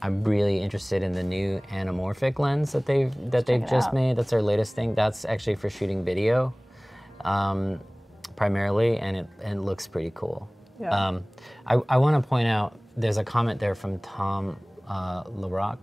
I'm really interested in the new anamorphic lens that they've that they've just out. made. That's their latest thing. That's actually for shooting video, um, primarily, and it and it looks pretty cool. Yeah. Um, I, I want to point out there's a comment there from Tom uh, LaRoche.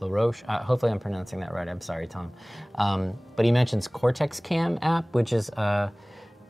LaRoche. Uh, hopefully, I'm pronouncing that right. I'm sorry, Tom. Um, but he mentions Cortex Cam app, which is uh,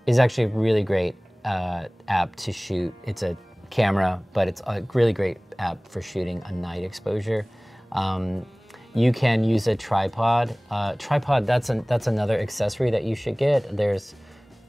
is actually a really great uh, app to shoot. It's a camera, but it's a really great app for shooting a night exposure. Um, you can use a tripod. Uh, tripod. That's an, that's another accessory that you should get. There's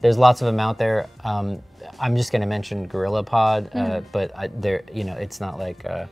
there's lots of them out there. Um, I'm just going to mention GorillaPod, uh, but I, there, you know, it's not like uh,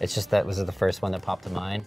it's just that was the first one that popped to mind.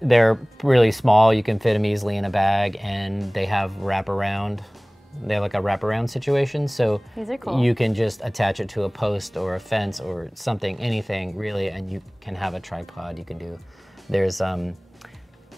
They're really small. You can fit them easily in a bag, and they have wraparound. They have like a wraparound situation, so These are cool. you can just attach it to a post or a fence or something, anything really, and you can have a tripod. You can do. There's um,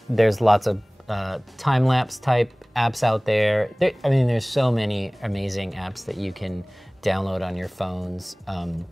there's lots of uh, time lapse type apps out there. there. I mean, there's so many amazing apps that you can download on your phones, um,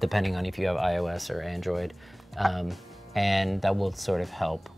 depending on if you have iOS or Android, um, and that will sort of help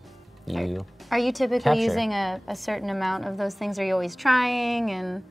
you. Are you typically Capture. using a, a certain amount of those things? Are you always trying? And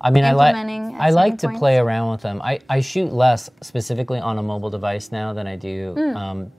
I mean, I like at I like to play around with them. I, I shoot less specifically on a mobile device now than I do Hmm. um,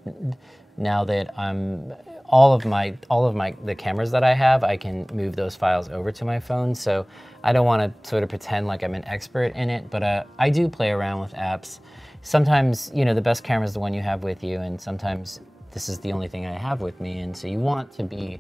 now that I'm all of my all of my the cameras that I have. I can move those files over to my phone, so I don't want to sort of pretend like I'm an expert in it. But uh, I do play around with apps. Sometimes you know the best camera is the one you have with you, and sometimes this is the only thing I have with me, and so you want to be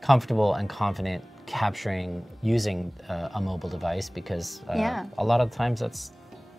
comfortable and confident capturing using uh, a mobile device because uh, Yeah. a lot of times that's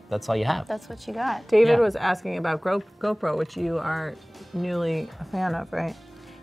that's all you have. That's what you got. David Yeah. was asking about GoPro, which you are newly a fan of, right?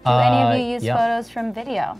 Do any of Uh, you use yeah. photos from video?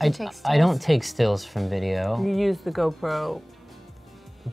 I, I don't take stills from video, You use the GoPro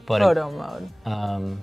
but it- photo mode. Um,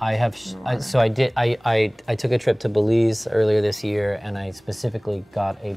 I have I, so I did I, I I took a trip to Belize earlier this year and I specifically got a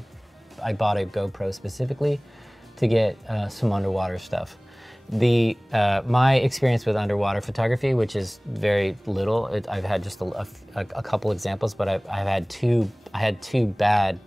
I bought a GoPro specifically to get uh, some underwater stuff. The uh, my experience with underwater photography, which is very little, it, I've had just a a couple examples, but I've, I've had two I had two bad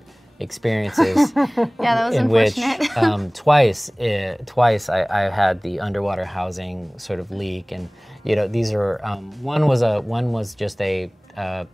experiences Yeah, that was in which um, twice uh, twice I, I had the underwater housing sort of leak and you know these are um, one was a one was just a uh,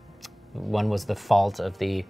one was the fault of the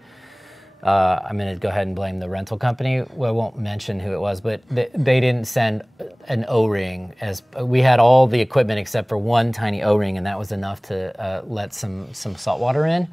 uh, I'm going to go ahead and blame the rental company. Well, I won't mention who it was, but they, they didn't send an O-ring. As we had all the equipment except for one tiny O-ring, and that was enough to uh, let some some salt water in.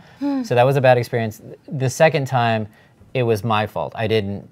So that was a bad experience. The second time, it was my fault. I didn't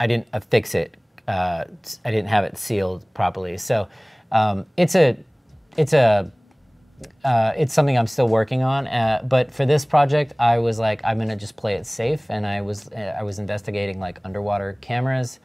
I didn't uh, fix it. Uh, I didn't have it sealed properly. So um, it's a it's a uh, it's something I'm still working on. Uh, but for this project, I was like, I'm gonna just play it safe, and I was uh, I was investigating like underwater cameras,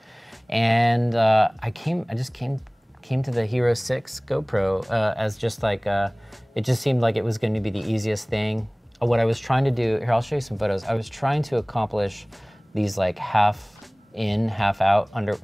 and uh, I came I just came came to the Hero 6 GoPro uh, as just like uh, it just seemed like it was going to be the easiest thing. Uh, What I was trying to do here, I'll show you some photos. I was trying to accomplish these like half in, half out under.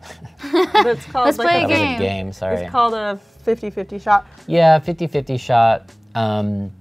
That's called Let's like play a, a game. a game. Sorry. It's called a 50-50 shot. Yeah, 50-50 shot. Um,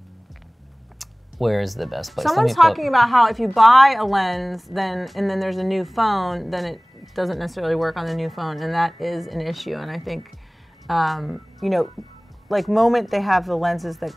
where is the best place? Let Someone's me pull up- talking about how if you buy a lens, then and then there's a new phone, then it doesn't necessarily work on the new phone, and that is an issue. And I think, um, you know, like Moment, they have the lenses that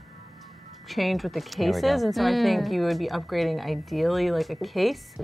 change with the cases, and so I think you would be upgrading ideally like a case.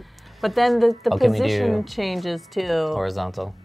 But then the, the Oh, position changes too. horizontal.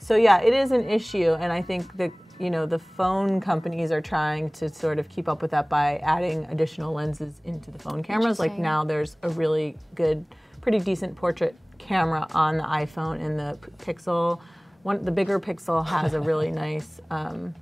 So yeah, it is an issue, and I think that you know the phone companies are trying to sort of keep up with that by adding additional lenses into the phone cameras. Like now, there's a really good, pretty decent portrait camera on the iPhone, and the P- Pixel, one the bigger Pixel has a really nice um,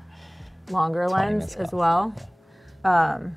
longer lens as off, well. Um,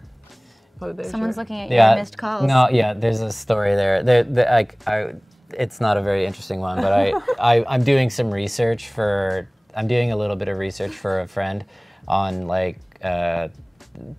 oh, there's Someone's your- looking at Yeah. your missed calls. No, yeah, there's a story there. There, the, like, I, it's not a very interesting one, but I, I, I'm doing some research for. I'm doing a little bit of research for a friend on like, uh,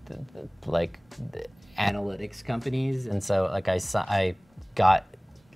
th- th- like, the analytics companies, and so like I, saw- I got.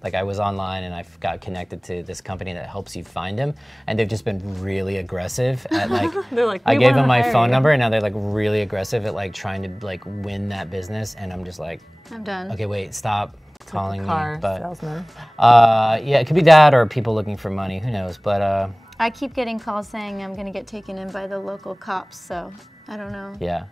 Like I was online and I got connected to this company that helps you find them, and they've just been really aggressive at like. They're like, I "We gave wanna them my phone you." number, and now they're like really aggressive at like trying to like win that business, and I'm just like, I'm done. Okay, wait, stop calling me. car But salesman. uh, yeah, it could be that or people looking for money. Who knows? But uh, I keep getting calls saying I'm going to get taken in by the local cops, so I don't know. yeah.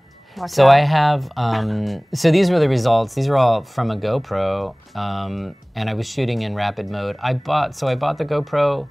Watch so out. I have. Um, so these were the results. These are all from a GoPro, um, and I was shooting in rapid mode. I bought. So I bought the GoPro,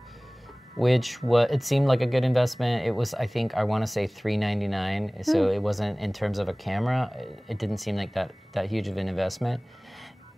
which was it seemed like a good investment. It was. I think I want to say three ninety nine. So it wasn't in terms of a camera. It, it didn't seem like that that huge of an investment.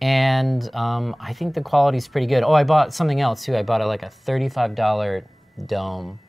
and um, I think the quality is pretty good. Oh, I bought something else too. I bought a, like a thirty-five dollar dome,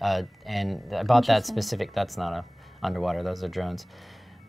uh, and I bought that specific. That's not a underwater. Those are drones.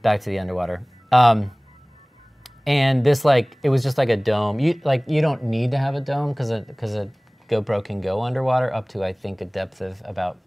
Back to the underwater. Um, and this like it was just like a dome. You like you don't need to have a dome because because a, GoPro can go underwater up to I think a depth of about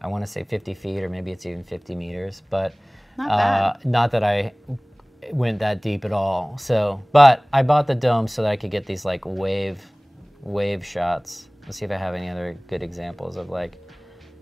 I want to say 50 feet or maybe it's even 50 meters. But Not uh, not that I went that deep at all. So, but I bought the dome so that I could get these like wave, wave shots. Let's see if I have any other good examples of like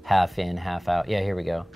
half in, half out. Yeah, here we go.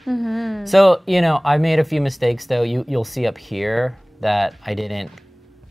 So you know, I made a few mistakes though. You you'll see up here that I didn't.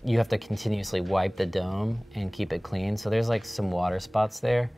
You have to continuously wipe the dome and keep it clean. So there's like some water spots there.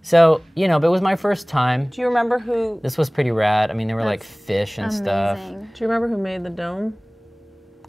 So you know, but it was my first time. Do you remember who? This was pretty rad. I mean, there were like fish and stuff. Do you remember who made the dome?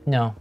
No,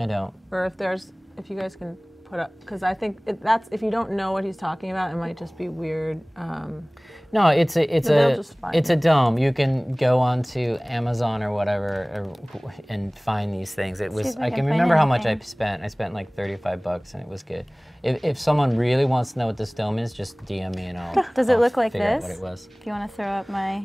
I don't. Or if there's, if you guys can put up because I think it, that's if you don't know what he's talking about, it might just be weird. Um, No, it's a it's a it's a dome. You can go onto Amazon or whatever or, and find these things. It was I can remember how much I spent. I spent like 35 bucks and it was good. If, if someone really wants to know what this dome is, just DM me and I'll. Does it I'll look like this? What it was. If you want to throw up my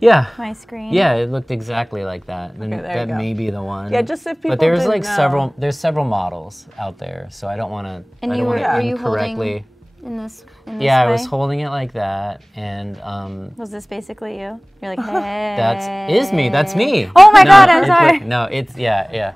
Yeah. my screen. Yeah, it looked exactly like that. Then Okay, you that may be the one. Yeah, just if people But there's like know. several. There's several models out there, so I don't want to. And I you don't were- want were to you holding- incorrectly. In this. In this Yeah, I was holding it like that, and um, Was this basically you? You're like, hey. That's is me. That's me. Oh my No, God, I'm sorry. no, it's yeah, yeah.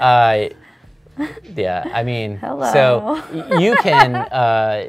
Uh, yeah, I mean, Hello. so you can uh,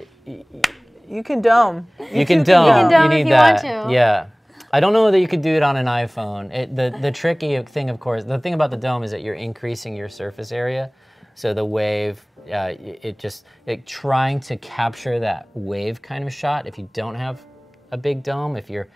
you can dome. you can too dome. can dome need if you want that. to. Yeah. I don't know that you could do it on an iPhone. It, the the tricky thing, of course, the thing about the dome is that you're increasing your surface area, so the wave, uh, it just it, trying to capture that wave kind of shot. If you don't have a big dome, if you're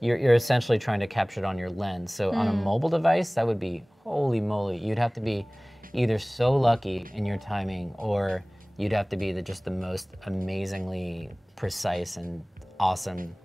you're, you're essentially trying to capture it on your lens. So on a Mm. mobile device, that would be holy moly. You'd have to be either so lucky in your timing, or you'd have to be the, just the most amazingly precise and awesome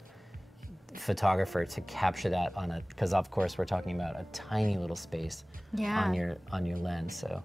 photographer to capture that on a because of course we're talking about a tiny little space Yeah. on your on your lens so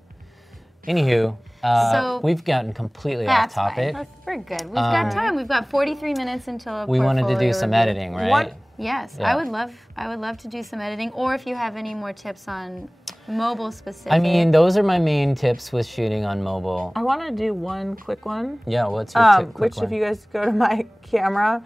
anywho uh, So- we've gotten completely off topic fine. That's, we're good. We've got time. We've got 43 minutes until a Um, we wanted to do portfolio some review. editing right What- Yes, Yeah. I would love. I would love to do some editing, or if you have any more tips on mobile specific. i mean those are my main tips with shooting on mobile I want to do one quick one. yeah what's your um, tip, quick which if you guys go to my camera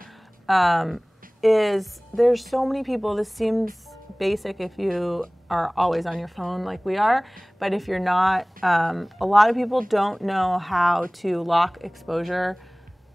um, is there's so many people this seems basic if you are always on your phone like we are but if you're not um, a lot of people don't know how to lock exposure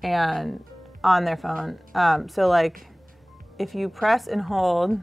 and on their phone um, so like if you press and hold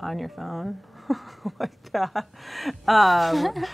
on your phone like that um,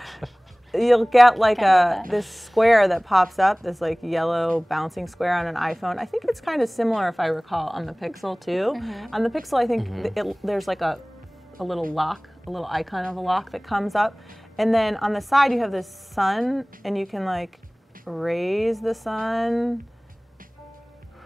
you'll get like a this square that pops up, this like yellow bouncing square on an iPhone. I think it's kind of similar, if I recall, on the Pixel too. Mm-hmm. On the Pixel, I think th- it, there's like a, a little lock, a little icon of a lock that comes up, and then on the side you have this sun, and you can like raise the sun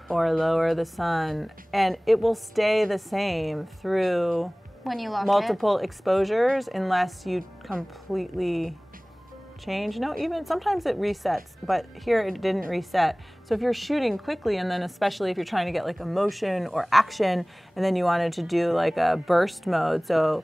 or lower the sun, and it will stay the same through when you lock multiple exposures unless you completely change. No, even sometimes it resets, but here it didn't reset. So if you're shooting quickly and then especially if you're trying to get like emotion or action and then you wanted to do like a burst mode. So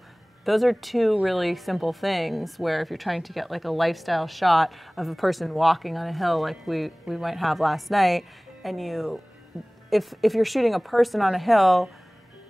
those are two really simple things where if you're trying to get like a lifestyle shot of a person walking on a hill like we, we might have last night and you if if you're shooting a person on a hill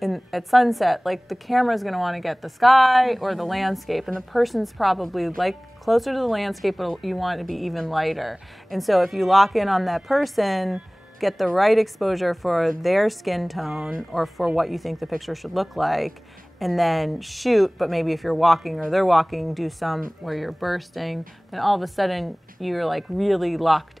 in, at sunset, like the camera's going to want to get the sky or the mm-hmm. landscape, and the person's probably like closer to the landscape, but you want it to be even lighter. And so if you lock in on that person, get the right exposure for their skin tone or for what you think the picture should look like, and then shoot. But maybe if you're walking or they're walking, do some where you're bursting. Then all of a sudden you're like really locked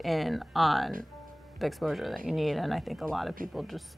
in on the exposure that you need. And I think a lot of people just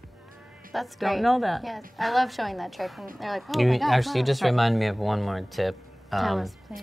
That's Don't know that. Yeah, I love showing that trick. And they're like, oh you my god. actually wow. just reminded me of one more tip Tell Um, us, please.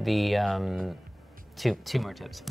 the um, two two more tips.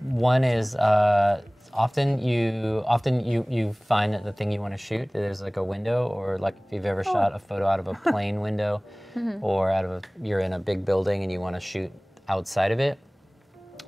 One is uh, often you often you you find that the thing you want to shoot there's like a window or like if you've ever oh. shot a photo out of a plane window mm-hmm. or out of a, you're in a big building and you want to shoot outside of it.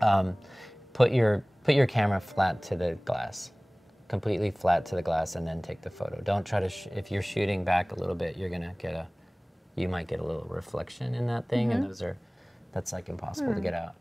Um, put your put your camera flat to the glass, completely flat to the glass, and then take the photo. Don't try to sh- if you're shooting back a little bit, you're gonna get a you might get a little reflection in that thing, and mm-hmm. those are that's like impossible to hmm. get out.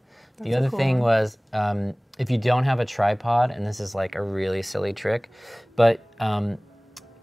The other cool thing one. was um, if you don't have a tripod, and this is like a really silly trick, but um,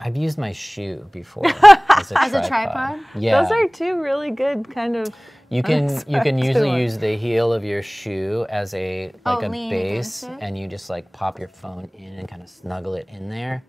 I've used my shoe before as a As a tripod. tripod? Yeah. Those are two really good kind of. You can you can usually one. use the heel of your shoe as a Oh, like a base, and you just like pop your phone in and kind of snuggle it in there.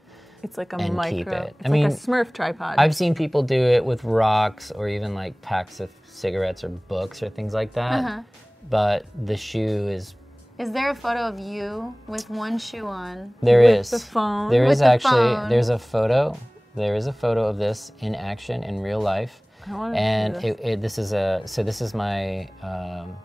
It's like a And micro. keep it. It's I like mean, a Smurf tripod. I've seen people do it with rocks or even like packs of cigarettes or books or things like that. Uh-huh. But the shoe is Is there a photo of you with one shoe on? there With is the phone? there With is the actually phone. there's a photo there is a photo of this in action in real life. I wanna see and this. it, it, this is a so this is my um,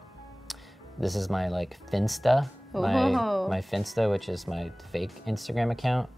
this is my like finsta my Ooh. my Finsta, which is my fake Instagram account.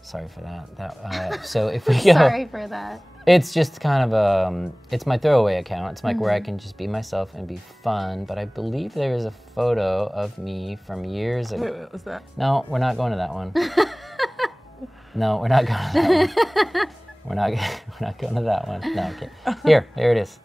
Sorry for that. That uh, so if we go, Sorry for that. It's just kind of um, it's my throwaway account. It's like where I can just be myself and be fun. But I believe there is a photo of me from years ago. Wait, what was that? No, we're not going to that one. no, we're not going to that one. We're not. We're not going to that one. No, okay. Here, here it is.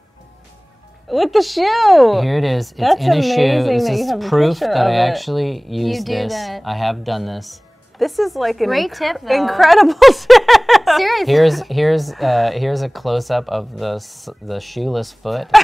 With the shoe. Here it is. It's That's in a shoe. amazing This that you is have proof that I it. actually used this. that. I have done this. This is like an Great inc- tip, though. incredible tip. Seriously. Here's here's uh, here's a close up of the the shoeless foot.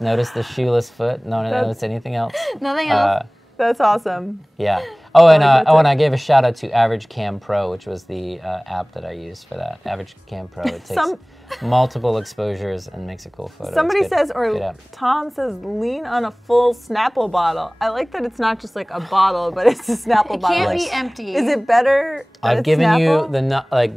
Notice the shoeless foot. No, no, That's- notice anything else. Nothing else. Uh, That's awesome. yeah. Oh, and uh, oh, and. I gave a shout out to Average Cam Pro, which was the uh, app that I used for that. Average Cam Pro. It takes Some- multiple exposures and makes a cool photo. Somebody good- says, or. Tom says, lean on a full Snapple bottle. I like that it's not just like a bottle, but it's a Snapple it bottle. can't Like, be empty. Is it better? that I've it's given you the no- like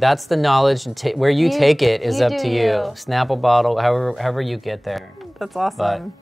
that's the knowledge and ta- where you, You- take it is up to you. you. Snapple bottle, however however you get there. That's awesome.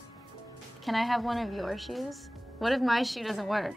Can I have one of your shoes? What if my shoe doesn't work?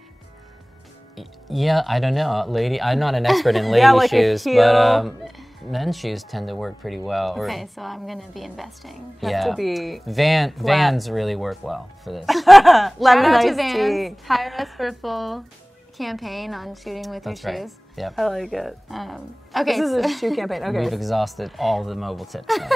Yeah, I don't know, lady. I'm not an expert in lady Yeah, like a shoes, heel. but um, men's shoes tend to work pretty well. Or Okay, so I'm gonna be investing. Have yeah, to be Van Vans really work well for this. lemon Shout out to iced Vans. tea. Hire us for a full campaign on shooting with That's your right. shoes. Yep. I like it. Um, okay. This is a shoe campaign. Okay. We've exhausted all the mobile tips. now.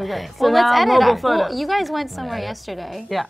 Okay. So well, let's edit. mobile our- well, you guys went somewhere yesterday. yeah.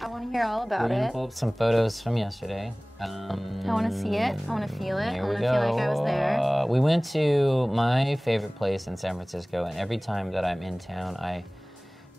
I want to hear all We're about gonna it. pull up some photos from yesterday. Um, I want to see it. I want to feel it. I want to feel like I was there. Uh, we went to my favorite place in San Francisco, and every time that I'm in town, I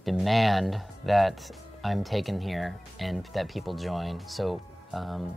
demand that I'm taken here and that people join. So um,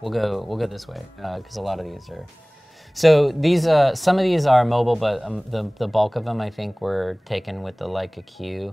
we'll go we'll go this way because a lot of these are. So these uh, some of these are mobile, but um, the the bulk of them I think were taken with the Leica Q,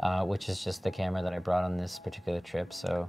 uh, which is just the camera that I brought on this particular trip. So.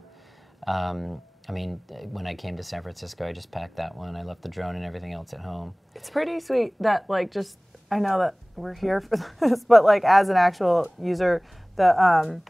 Um, I mean, when I came to San Francisco, I just packed that one. I left the drone and everything else at home. It's pretty sweet that like just I know that we're here for this, but like as an actual user, the um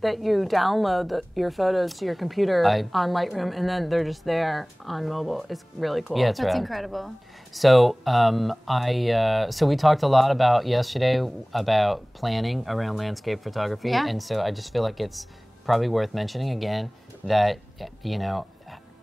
that you download the, your photos to your computer I- on Lightroom and then they're just there on mobile. It's really cool. Yeah, it's That's rad. incredible. So um, I uh, so we talked a lot about yesterday about planning around landscape photography, Yeah. and so I just feel like it's probably worth mentioning again that you know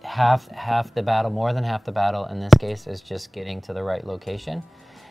half half the battle, more than half the battle in this case, is just getting to the right location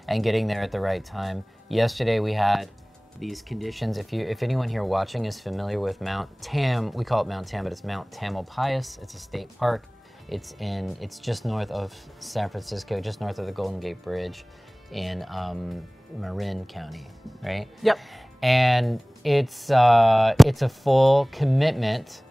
and getting there at the right time. Yesterday we had these conditions. If you if anyone here watching is familiar with Mount Tam, we call it Mount Tam, but it's Mount Tamalpais. It's a state park. It's in it's just north of San Francisco, just north of the Golden Gate Bridge, in um, Marin County, right? Yep. and it's uh, it's a full commitment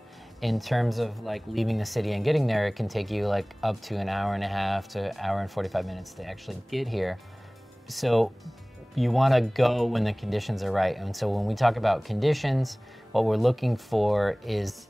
in terms of like leaving the city and getting there. It can take you like up to an hour and a half to hour and 45 minutes to actually get here. So you want to go when the conditions are right. And so when we talk about conditions, what we're looking for is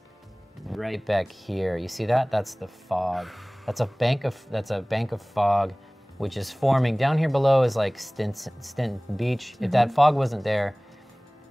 right back here. You see that? That's the fog. That's a bank of that's a bank of fog which is forming. Down here below is like Stint, Stinson Beach. If that fog wasn't there,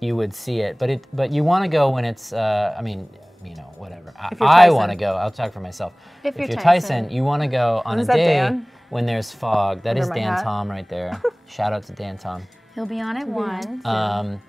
you would see it. But it but you want to go when it's uh, I mean, you know, whatever. I, If you're I Tyson. want to go. I'll talk for myself. If you're Tyson, Tyson. you want to go on a day Dan? when there's fog. That is Under my Dan hat? Tom right there. Shout out to Dan Tom. He'll be on at one. Um,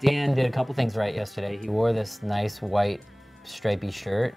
Dan did a couple things right yesterday. He wore this nice white stripy shirt,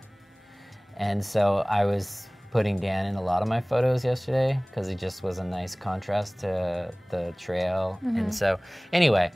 and so I was putting Dan in a lot of my photos yesterday because he just was a nice contrast to the trail. And so, anyway,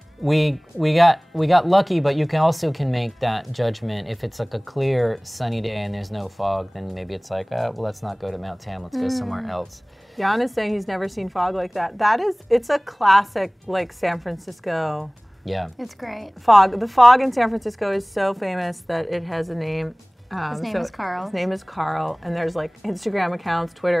we we got we got lucky, but you can also can make that judgment if it's like a clear sunny day and there's no fog. Then maybe it's like, oh, well, let's not go to Mount Tam. Let's go somewhere else. Jan is saying he's never seen fog like that. That is, it's a classic like San Francisco Yeah. It's great. fog. The fog in San Francisco is so famous that it has a name. Um, His name so is Carl. His name is Carl, and there's like Instagram accounts, Twitter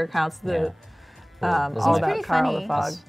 accounts, the Yeah. um, all about pretty Carl funny. the fog. This-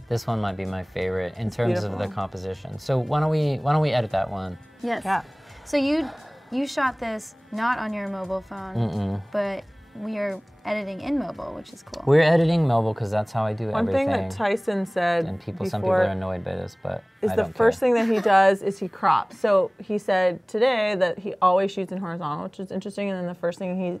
This one might be my favorite in terms of the composition. So why don't we why don't we edit that one? Yes. Yeah. So you you shot this not on your mobile phone, but we are editing in mobile, which is cool. We're editing mobile because that's how I do One everything. thing that Tyson said and people, before some people are annoyed by this, but is I the don't first care. thing that he does is he crops. So he said today that he always shoots in horizontal, which is interesting. And then the first thing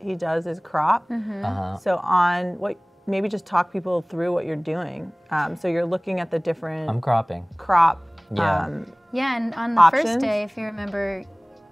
he, he does is crop. Mm-hmm. Uh-huh. So on what maybe just talk people through what you're doing. Um, so you're looking at the different I'm cropping. crop. Yeah. Um, Yeah, and on the first day, if you remember,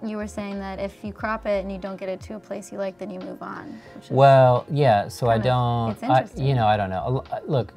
you were saying that if you crop it and you don't get it to a place you like, then you move on. Which is, Well, yeah. So I Kinda- don't. it's I, interesting. you know, I don't know. A lo- uh, Look,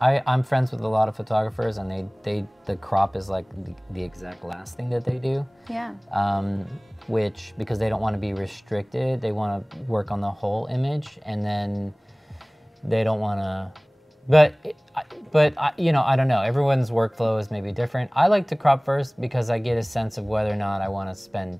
I, I'm friends with a lot of photographers, and they, they the crop is like the, the exact last thing that they do. yeah, um, which because they don't want to be restricted, they want to work on the whole image, and then they don't want to. But but I, you know I don't know. Everyone's workflow is maybe different. I like to crop first because I get a sense of whether or not I want to spend,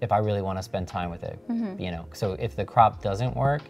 if I really want to spend time with it. You know, so if the crop doesn't work,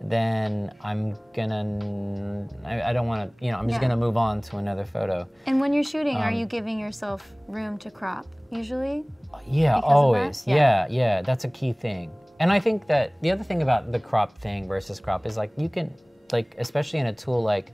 then I'm gonna. I, I don't want to. You know, I'm just Yeah. gonna move on to another photo. and when you're shooting, Um, are you giving yourself room to crop usually? Yeah, because of that? always. Yeah. Yeah. yeah, That's a key thing. And I think that the other thing about the crop thing versus crop is like you can, like, especially in a tool like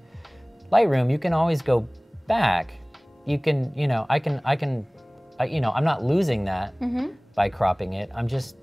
Lightroom, you can always go back. You can, you know, I can, I can, I, you know, I'm not losing that Mm-hmm. by cropping it. I'm just,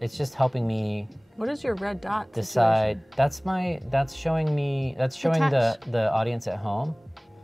it's just helping me what is your red dot? decide. That's my, that's showing me, that's showing the, touch. the audience at home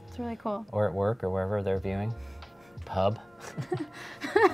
It's really cool. or at work or wherever they're viewing. Pub.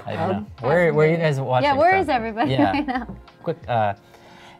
I don't know. Where, where are you guys watching? Yeah, where from? is everybody Yeah. right now? quick uh,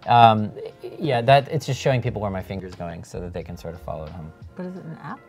um, yeah that it's just showing people where my finger's going so that they can sort of follow at home But is it an app?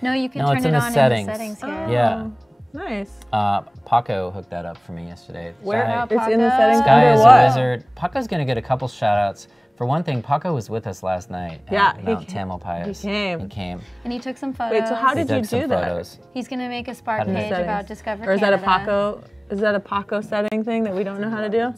No, you can No, turn it's it in the on settings. in the settings here. Yeah. Oh, Nice. uh, paco hooked that up for me yesterday Where Sky, Paco. it's in the settings Sky under is what? a wizard paco's gonna get a couple shout outs for one thing paco was with us last night at Yeah, he mount came- tamalpais he came. he came And he took some photos. Wait, so how he did you do that? photos He's gonna make a Spark page Settings. about Discover Or is that a Paco? Is that a Paco setting thing that we don't know how to do?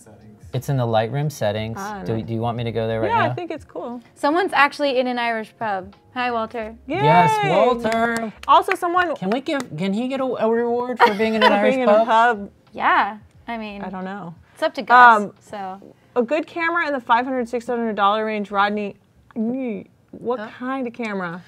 It's in the lightroom settings Ah, do, do you want me to go there right Yeah, now Yeah, I think it's cool. Someone's actually in an Irish pub. Hi, Walter. yes walter Also, someone can we give can he get a, a reward for being in an irish being in a pub pub. Yeah, I mean, I don't know. it's up to Gus. Um, so A good camera in the 500 600 dollar range, Rodney. mm, What kind of camera?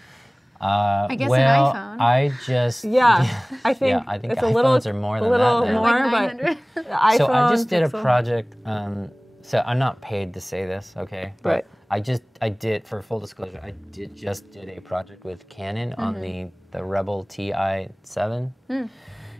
Uh, I guess an well, iPhone. I just Yeah, I think, Yeah, I think it's a little, iPhones are more a than little that now. more, like but iPhone. so I just did a project. Um, so I'm not paid to say this, okay? But Right. I just I did for full disclosure. I did just did a project with Canon on Mm-hmm. the the Rebel Ti7, Hmm.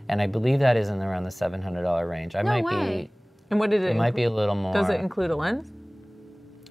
and I believe that is in around the seven hundred dollar range. I No might way. And what did it? it might be a little more. Does it include a lens?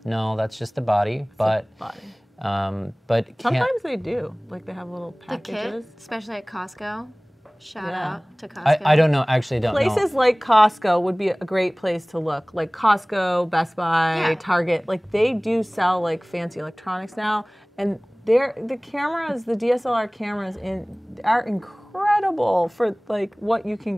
No, that's just the body, but Body. um, but Sometimes they do. Like they have little packages. the kit, especially at Costco. Shout Yeah. out to Costco. I, I don't know. Actually, don't know. Places like Costco would be a great place to look. Like Costco, Best Buy, Yeah. Target. Like they do sell like fancy electronics now, and they're the cameras, the DSLR cameras in are incredible for like what you can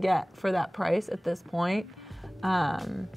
get for that price at this point. Um,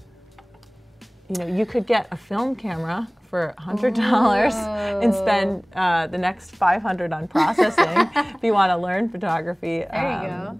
you know, you could get a film camera for hundred dollars and spend uh, the next five hundred on processing if you want to learn photography. There you Um,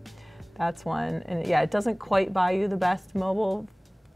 That's one, and yeah, it doesn't quite buy you the best mobile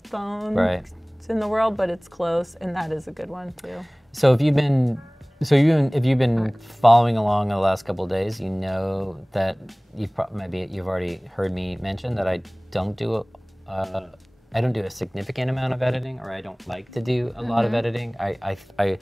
phone Right. in the world, but it's close, and that is a good one too. So if you've been, so you if you've been following along the last couple of days, you know that you've pro- maybe you've already heard me mention that I don't do a, uh, I don't do a significant amount of editing, or I don't like to do a lot of editing. I, I, I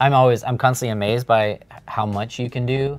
I'm always I'm constantly amazed by how much you can do,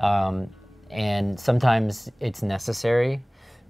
um, and sometimes it's necessary.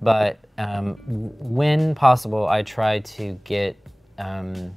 But um, when possible, I try to get um,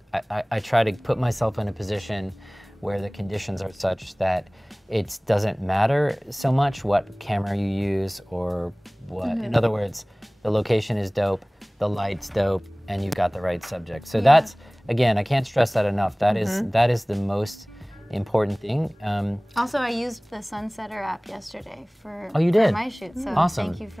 I, I, I try to put myself in a position where the conditions are such that it doesn't matter so much what camera you use or what. In other words, the location is dope, the light's dope, and you've got the right subject. So that's again, I can't stress that enough. That is that is the most important thing. Um, Also, I used the Sunsetter app yesterday for, Oh, you for did? my shoot. So awesome. thank you for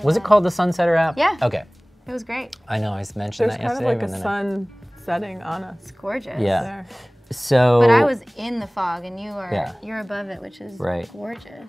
Was that. it called the Sunsetter app? Yeah. Okay. It was great. I know. I mentioned There's that kind of like a but I- sun setting on us It's gorgeous. Yeah. there. So But I was in the fog, and you are Yeah. you're above it, which is Right. gorgeous.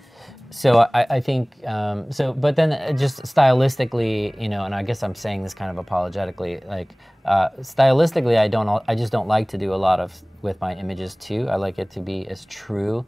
So I, I think um, so, but then uh, just stylistically, you know, and I guess I'm saying this kind of apologetically, like uh, stylistically, I don't, I just don't like to do a lot of with my images too. I like it to be as true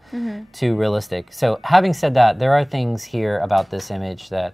to realistic. So having said that, there are things here about this image that,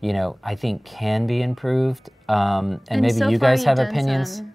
you know, I think can be improved, um, and, maybe so you guys you've opinions. some-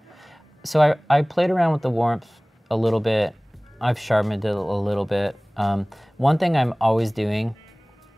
So I, I played around with the warmth a little bit. I've sharpened it a little bit. Um, one thing I'm always doing,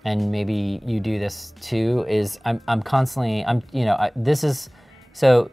and maybe you do this too, is I'm, I'm constantly I'm you know I, this is so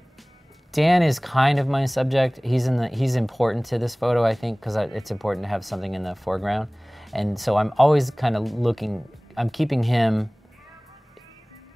Dan is kind of my subject. He's in the he's important to this photo I think because it's important to have something in the foreground, and so I'm always kind of looking. I'm keeping him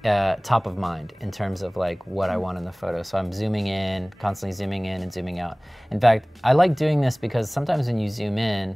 uh, top of mind in terms of like what I want in the photo. So I'm zooming in, constantly zooming in and zooming out. In fact, I like doing this because sometimes when you zoom in,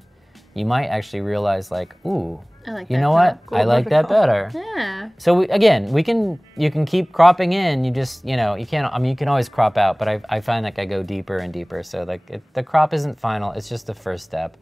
you might actually realize like, ooh, I like you know what? I like that better. Yeah. So we, again, we can you can keep cropping in. You just you know you can't. I mean you can always crop out, but I, I find like I go deeper and deeper. So like it, the crop isn't final. It's just the first step,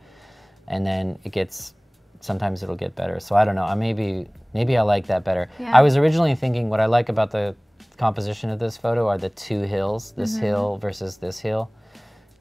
and then it gets. Sometimes it'll get better. So I don't know. I maybe maybe I like that better. Yeah. I was originally thinking what I like about the composition of this photo are the two hills. This Mm-hmm. hill versus this hill,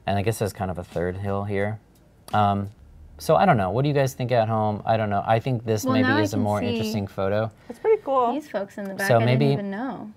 and I guess there's kind of a third hill here. Um, so I don't know. What do you guys think at home? I don't know. I think this Well, maybe is a more see- interesting photo. It's pretty cool. These folks in the back, So I maybe- didn't even know.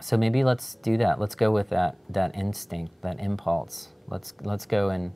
So maybe let's do that. Let's go with that that instinct, that impulse. Let's let's go and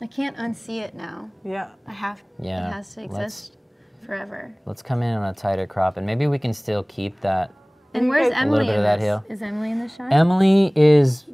I can't unsee it now. Yeah. I have. Yeah, It has to let's- exist forever. let's come in on a tighter crop, and maybe we can still keep that. And where's guys- A Emily little bit in of that this? hill. Is Emily in the shot? Emily is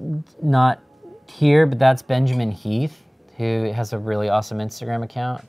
not here, but that's Benjamin Heath, who has a really awesome Instagram account.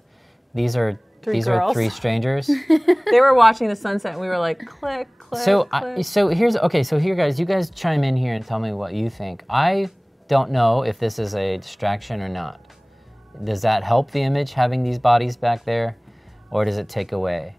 These are Three these are three strangers. They were watching the sunset and we were like, click, click. So, click. I, so here's okay. So here, guys, you guys chime in here and tell me what you think. I don't know if this is a distraction or not. Does that help the image having these bodies back there, or does it take away?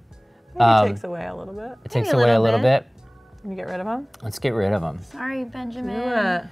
Maybe um, it takes away a little bit. It takes a away a little little bit. bit. Can you get rid of them? Let's get rid of them. Sorry, Benjamin. Do it.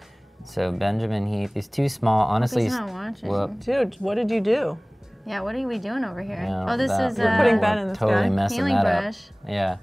So Benjamin Heath, he's too small. Honestly, He's he's- not watching. whoop. Dude, what did you do? Yeah, what are we doing over here? Yeah, oh, this that- is we're uh, putting Ben in the totally sky. messing healing that brush. up. Yeah,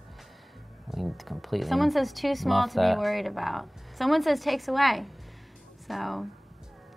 we completely. Someone says too small to that. be worried about. Someone says takes away. So,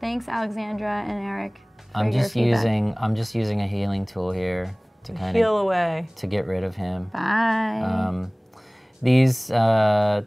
thanks, Alexandra and Eric. I'm just using. I'm just using a healing tool here to kind Heal of away. to get rid of him. Bye. Um, these, uh,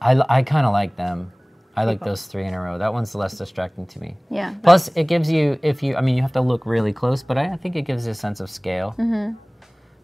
I, I kind of like them. I like those three in a row. That one's less distracting to me. yeah. Plus, it gives you, if you, I mean, you have to look really close, but I, I think it gives you a sense of scale. Mm-hmm.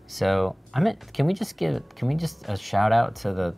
So, I mean, can we just give, can we just a shout out to the,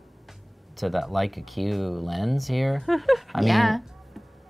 to that Leica Q lens here? I mean, yeah.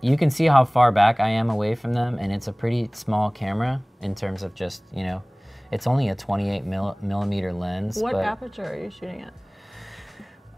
You can see how far back I am away from them, and it's a pretty small camera in terms of just, you know, it's only a 28 mil, millimeter lens. What but, aperture are you shooting at?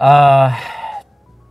Uh,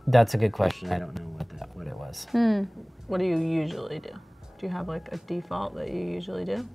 that's a good question. I don't know what that what it was. What do you usually do? Do you have like a default that you usually do?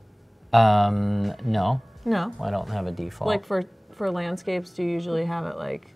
Um, no, No. I don't have a default. Like for for landscapes, do you usually have it like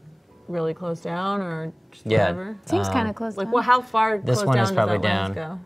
really close down or just Yeah. whatever? Seems um, kind of close. Like, down. well, how far This close one down is does probably that lens down. go?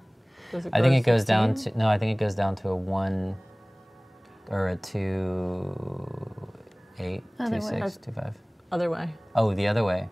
Does it I think to it goes down to no. I think it goes down to a one or a two eight, Other two way. six, two five. other way. Oh, the other way.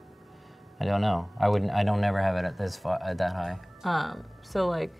I don't know. I wouldn't. I don't never have it at this far, at that high. Um, so like,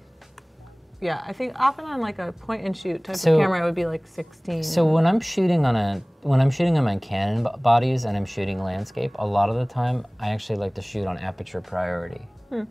yeah, I think often on like a point and shoot type So- of camera, it would be like 16. So when I'm shooting on a when I'm shooting on my Canon b- bodies and I'm shooting landscape, a lot of the time I actually like to shoot on aperture priority. Hmm.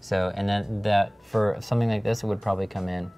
So and then that for something like this, it would probably come in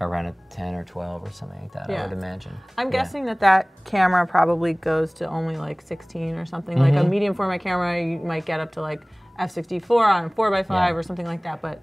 around a 10 or 12 or something like that. yeah. I would imagine. I'm Yeah. guessing that that camera probably goes to only like 16 or something. Like Mm-hmm. a medium format camera, you might get up to like f64 on 4x5 Yeah. or something like that. But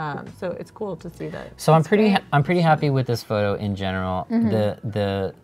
um, so it's cool to see that. So I'm pretty ha- I'm pretty happy with this photo in general. The the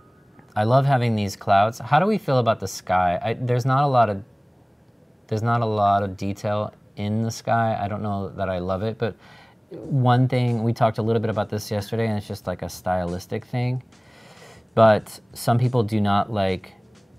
I love having these clouds. How do we feel about the sky? I, there's not a lot of there's not a lot of detail in the sky. I don't know that I love it, but one thing we talked a little bit about this yesterday, and it's just like a stylistic thing. But some people do not like.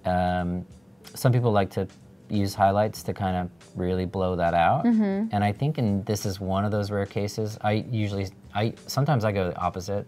Um, some people like to use highlights to kind of really blow that out. And I think in this is one of those rare cases. I usually I sometimes I go the opposite.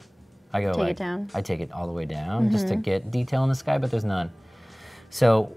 I go Take it like down. Mm-hmm. I take it all the way down just to get detail in the sky, but there's none. So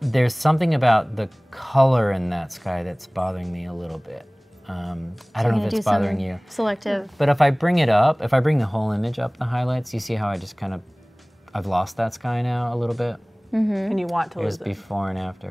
there's something about the color in that sky that's bothering me a little bit. Um, I don't know if it's do bothering you. Selective. But if I bring it up, if I bring the whole image up, the highlights, you see how I just kind of, I've lost that sky now a little bit. And you want to Here's lose it. It was before and after.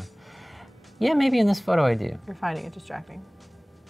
Yeah, maybe in this photo I do, You're finding it distracting.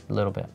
a little bit.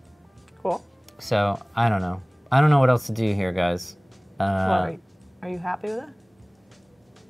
Cool. So I don't know. I don't know what else to do here, guys. well, Uh, are, you, are you happy with it?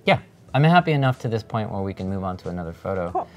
yeah, I'm happy enough to this point where we can move on to another photo Cool.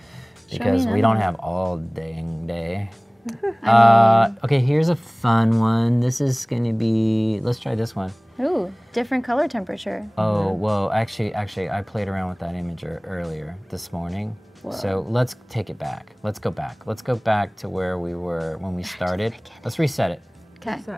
because we don't have all dang day. uh, okay, here's a fun one. This is gonna be. Let's try this one. Ooh, different color temperature. Oh, well, actually, actually, I played around with that imager earlier this morning. So let's take it back. Let's go back. Let's go back to where we were when we started. Let's reset it. Okay. So,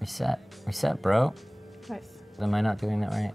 Reset. Reset, bro. nice. Am I not doing that right?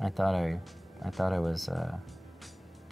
I thought I, I thought I was. Uh,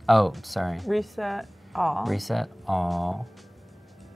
oh, sorry. Reset all. Reset all.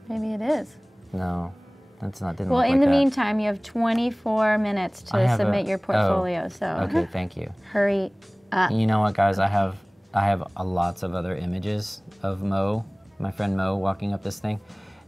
Maybe it is. No, that's not. Didn't Well, look in like the that. meantime, you have 24 minutes to have a- submit your oh, portfolio. So Okay, thank you. hurry up. You know what, guys? I have I have a lots of other images of Mo, my friend Mo, walking up this thing.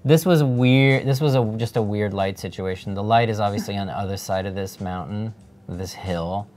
This was weird. This was a just a weird light situation. The light is obviously on the other side of this mountain, this hill,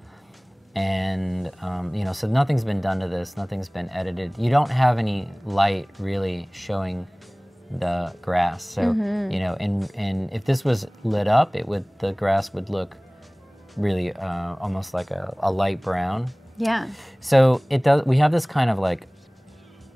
and um, you know, so nothing's been done to this. Nothing's been edited. You don't have any light really showing the grass. So you know, and and if this was lit up, it would the grass would look really uh, almost like a, a light brown. Yeah. So it does. We have this kind of like,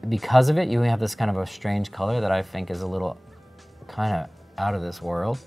because of it, you have this kind of a strange color that I think is a little, kind of out of this world.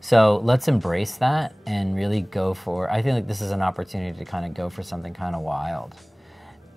So let's embrace that and really go for. I feel like this is an opportunity to kind of go for something kind of wild.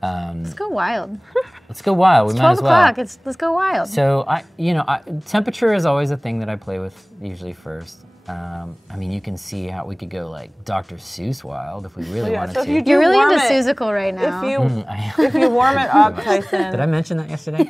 Um, Let's go wild. let's go wild. We It's might 12 as well. o'clock. It's let's go wild. So I, you know, I, temperature is always a thing that I play with usually first. Um, I mean, you can see how we could go like Dr. Seuss wild if we really yeah, wanted so if to. you do You're really warm into it, Seussical right now. If you Mm, I- if you warm it up, Tyson. Did I mention that yesterday?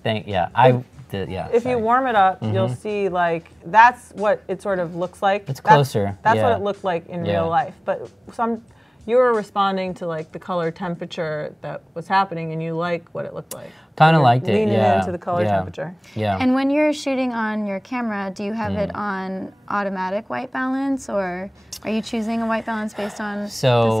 Thank yeah, I did. Yeah. if you warm it up, you'll see like that's what it sort of looks like. It's That's- closer, That's yeah. what it looked like in Yeah. real life. But some you were responding to like the color temperature that was happening, and you like what it looked like. Kinda You're liked it, Leaning yeah, into the color yeah. temperature. yeah. and when you're shooting on your camera, do you have Mm. it on automatic white balance, or are you choosing a white balance based on so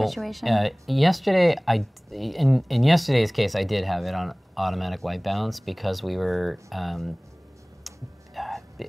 the situation? uh, yesterday, I in in yesterday's case, I did have it on automatic white balance because we were. Um,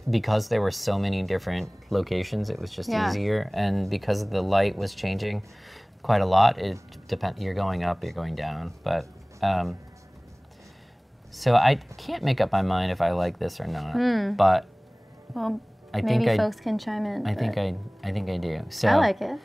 because there were so many different locations, it was just Yeah. easier, and because the light was changing quite a lot, it depend. You're going up, you're going down, but um, so I can't make up my mind if I like this or not. But well, I maybe think I, folks can chime in. I think I, I think I do. So I like it.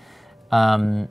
Um,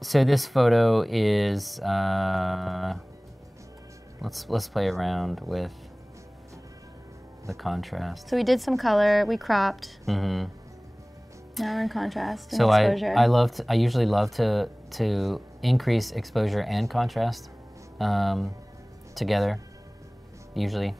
so this photo is. Uh, let's let's play around with the contrast. So we did some color. We cropped. hmm Now we're in contrast and So I. I love to, I usually love to to increase exposure and contrast um, together. Usually.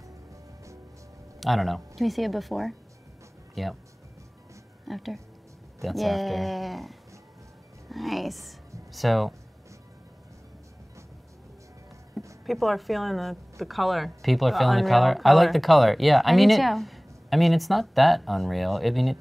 I don't know. Can we see it before, Yep. after? That's after. Nice. So People are feeling the, the color. people are The feeling the unreal color. I like the color. Yeah. I, I mean it. too. I mean, it's not that unreal. I mean, it,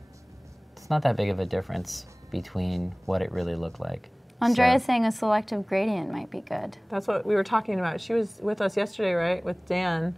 it's not that big of a difference between what it really looked like. Andrea's So- saying a selective gradient might be good. That's what we were talking about. She was with us yesterday, right, with Dan,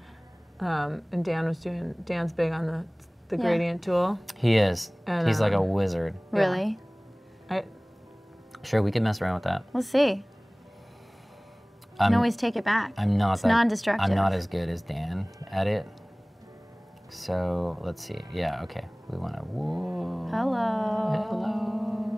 um, and Dan was doing. Dan's big on the the Yeah. gradient tool. he is. And, He's like a um, wizard. Yeah. Really? I, Sure, we can mess around with that. We'll see. You I'm, can always take it back. I'm not It's that. non-destructive. I'm not as good as Dan at it. So let's see. Yeah. Okay. We want to. Hello. Hello.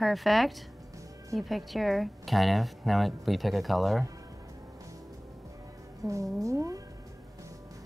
Yes. Perfect. You picked your. Kind of. Now it, we pick a color. Ooh.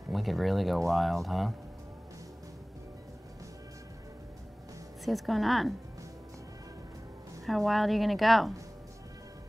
We could really go wild, huh? See what's going on. How wild are you gonna go?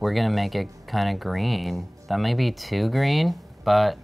We're gonna make it kind of green. That may be too green, but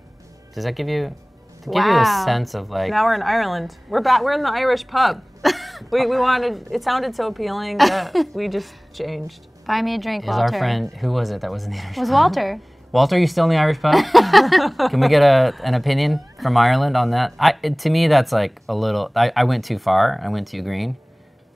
Does that give you to give you a sense of like Now we're in Ireland. We're back. We're in the Irish pub. We, we wanted. It sounded so appealing that we just changed. Buy me a drink, is Walter. our friend who was it that was in the Irish was pub? Walter. Walter, you still in the Irish pub? Can we get a, an opinion from Ireland on that? I, to me, that's like a little. I, I went too far. I went too green.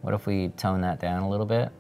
What if we tone that down a little bit?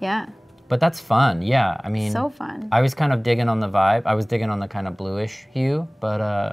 Yeah. But that's fun. Yeah, I mean, So fun. I was kind of digging on the vibe. I was digging on the kind of bluish hue, but uh,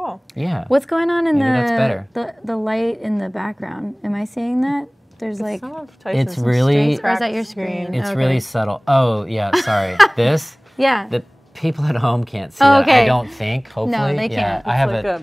Cool. yeah. What's going on in Maybe the, that's better. the the light in the background? Am I seeing that? There's like Some of Tyson's It's really- Or oh, is that your screen? It's Okay. really subtle. Oh yeah, sorry. this yeah. the people at home can't see Oh, that. I don't think. Hopefully, No, they yeah. can't. I have like a. a-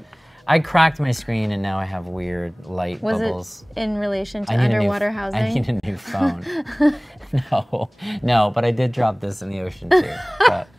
I cracked my screen and now I have weird light was bubbles. it in relation to I need underwater a new, housing? I need a new phone. no, no, but I did drop this in the ocean too. But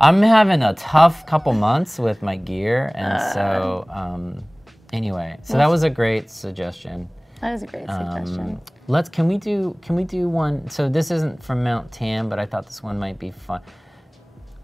I'm having a tough couple months with my gear, and so um, anyway, so that was a great suggestion. that is a great suggestion. Um, let's can we do can we do one? So this isn't from Mount Tam, but I thought this one might be fun.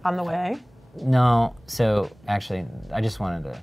on the way. No, so actually, I just wanted to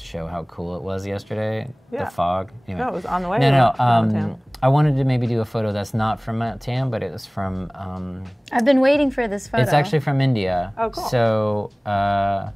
show how cool it was yesterday. Yeah. The fog. Anyway. No, it was on the way. No, no. Um, I wanted to maybe do a photo that's not from Mount Tam, but it was from. Um, I've been waiting for this photo. it's actually from India. Oh, cool. So uh,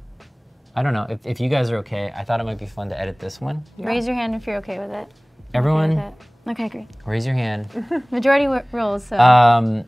I don't know if, if you guys are okay. I thought it might be fun to edit this one. Raise your hand if you're okay with it. Everyone, Okay, with it. Okay, great. raise your hand. Majority w- rules. So Um,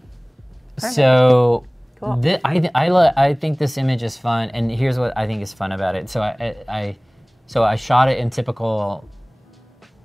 so Cool. thi- I, th- I, li- I think this image is fun, and here's what I think is fun about it. So I, I, I so I shot it in typical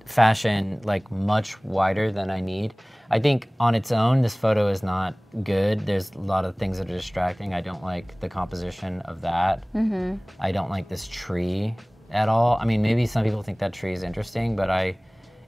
fashion, like much wider than I need. I think on its own, this photo is not good. There's a lot of things that are distracting. I don't like the composition of that. Mm-hmm. I don't like this tree at all. I mean, maybe some people think that tree is interesting, but I,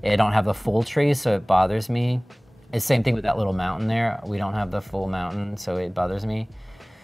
I don't have the full tree, so it bothers me. It's same thing with that little mountain there. We don't have the full mountain, so it bothers me.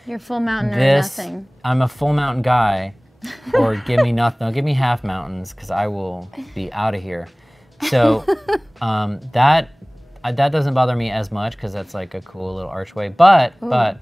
you're full mountain or nothing. I'm a full mountain guy, or give me nothing. No, give me half mountains, because I will be out of here. So um, that uh, that doesn't bother me as much, because that's like a cool little archway. But but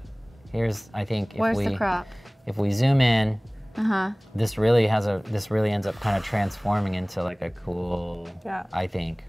here's I think if Where's we the crop? if we zoom in, Uh huh. this really has a this really ends up kind of transforming into like a cool Yeah. I think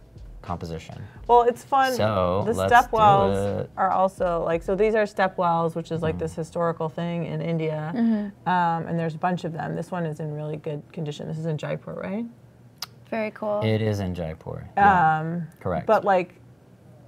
composition. Well, it's fun. So, the let's step do wells it. are also like so. These are step wells, which is like Mm. this historical thing in India, Mm-hmm. um, and there's a bunch of them. This one is in really good condition. This is in Jaipur, right? Very cool. It is in Jaipur. yeah, Um, correct. but like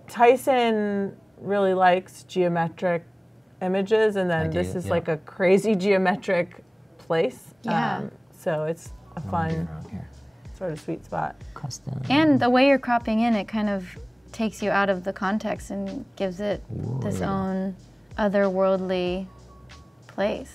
Tyson really likes geometric images, and then this is yeah. like a crazy geometric place. Um, Yeah. so it's a fun around here. Sort of sweet spot. Custom. and the way you're cropping in, it kind of takes you out of the context and gives it this own otherworldly place.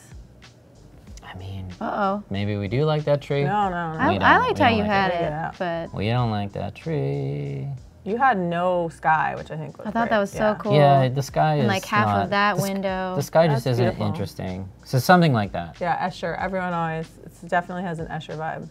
I mean, Uh oh. maybe we do like that tree. No, no, no. I, We I liked how you like had it. it, but We don't like that tree. You had no sky, which I think was. I thought that great. was so cool. Yeah, the sky is like half not- of that the sk- window. The sky just That's isn't beautiful. interesting. So something like that. Yeah, Escher. Everyone always it definitely has an Escher vibe.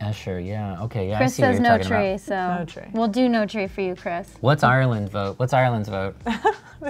Escher, yeah. Okay, yeah. I Chris see what says you're no tree, About. so No tree. we'll do no tree for you, Chris. What's Ireland's vote? What's Ireland's vote?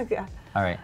yeah. All right.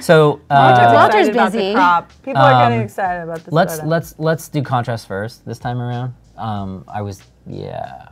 So Walter's uh, Walter's excited about the busy. crop. People are getting Um, excited about this. let's photo. let's let's do contrast first this time around. Um, I was yeah.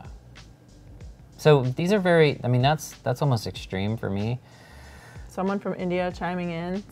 So these are very. I mean, that's that's almost extreme for me. Someone from India chiming in,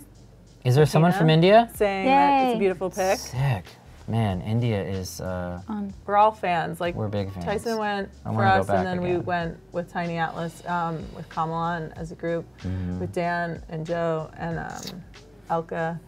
Is there someone from India? saying that it's a beautiful pic. Sick. Man, India is. Uh, We're all fans. Like We're big fans. Tyson went I for us, and then we went with Tiny Atlas, um, with Kamalan as a group, Mm-hmm. with Dan and Joe and um, Elka.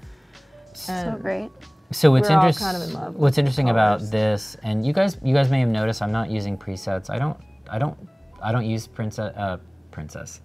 So great. So what's interesting? kind of in What's with interesting about this, and you guys, you guys may have noticed, I'm not using presets. I don't, I don't, I don't use princess, uh, princess.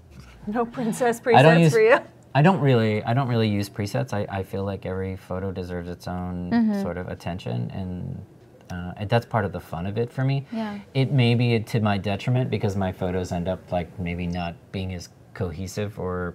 no princess I don't presets use. for you. I don't really, I don't really use presets. I, I feel like every photo deserves its own Mm-hmm. sort of attention, and, uh, that's part of the fun of it for me. Yeah. It may be to my detriment because my photos end up like maybe not being as cohesive or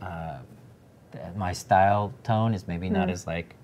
uh, my style tone is maybe Hmm. not as like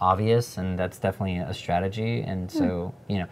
obvious, and that's definitely a strategy. And Hmm. so you know,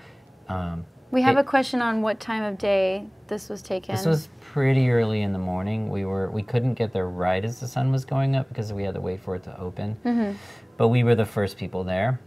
um, We have it- a question on what time of day this was taken. this was pretty early in the morning. We were we couldn't get there right as the sun was going up because we had to wait for it to open. Mm-hmm. But we were the first people there.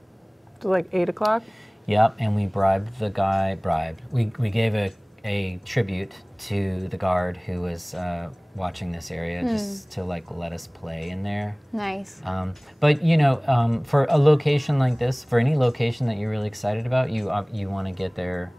To like eight o'clock. Yep, and we bribed the guy. Bribed. We we gave a a tribute to the guard who was uh, watching this area, just to like let us play in there. Nice. Um, but you know, um, for a location like this, for any location that you're really excited about, you uh, you want to get there.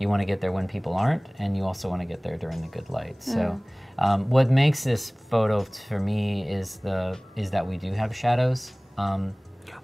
You want to get there when people aren't, and you also want to get there during the good light. So, um, what makes this photo for me is the is that we do have shadows. Um,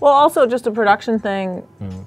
Well, also just a production thing.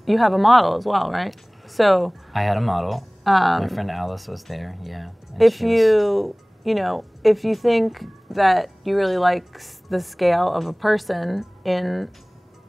You have a model as well, right? So I had a model. My friend Alice was there. Yeah. if you you know if you think that you really like the scale of a person in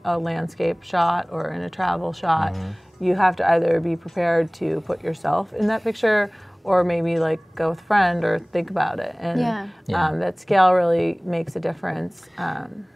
a landscape shot or in a travel shot you have to either be prepared to put yourself in that picture or maybe like go with a friend or think about it and Yeah. Yeah. Um, that scale really makes a difference um,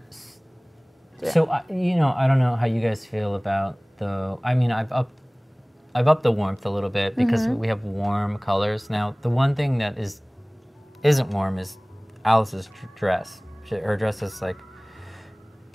So I you know, I don't know how you guys feel about the. I mean, I've up, I've upped the warmth a little bit because we have warm colors now. The one thing that is, isn't warm is Alice's dress. She, her dress is like,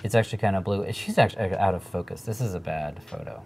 it's actually kind of blue. She's actually out of focus. This is a bad photo.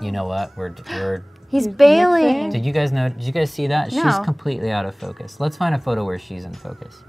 You know what? We're we're. He's bailing. Did you guys know? Did you guys see that? She's completely out of focus. Let's find a photo where she's in focus.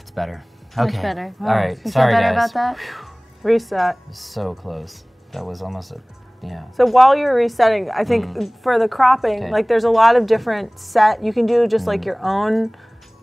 It's better. Okay. Much better. All right. You Sorry, feel better guys. about that? reset So close. That was almost a, yeah. So while you're resetting, I think mm. for the cropping, Okay. like there's a lot of different set. You can do just like mm. your own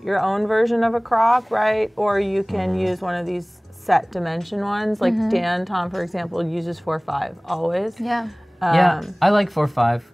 your own version of a crop, right? Or you can mm-hmm. use one of these set dimension ones. Like Dan Tom, for example, uses four five always. Yeah. yeah, Um, I like four five,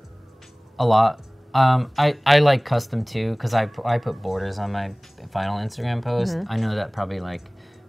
a lot. Um, I, I like custom too because I, I put borders on my final Instagram post. Mm-hmm. I know that probably like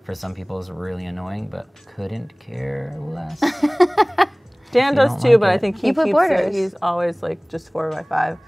for some people is really annoying, but couldn't care less. Dan does too, like but I think he You put keeps borders. it. He's always like just four by five.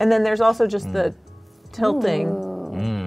And then there's also just the tilting. mm,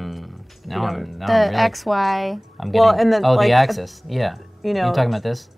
now know, I'm now The I'm really, XY. I'm Well, getting, and then, oh like, the axis, yeah. You know, you talking about this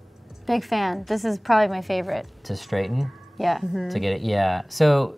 Big fan. This is probably my favorite. to straighten. Yeah. to get it. Yeah. So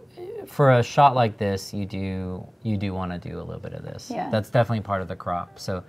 for a shot like this, you do you do want to do a little bit of this. Yeah. That's definitely part of the crop. So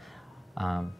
um,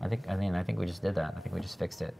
I think I mean I think we just did that. I think we just fixed it.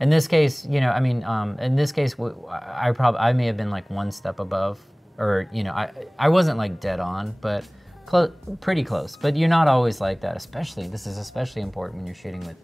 In this case, you know, I mean, um, in this case, I probably I may have been like one step above, or you know, I I wasn't like dead on, but clo- pretty close. But you're not always like that. Especially this is especially important when you're shooting with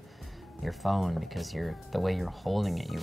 your phone because you're the way you're holding it. You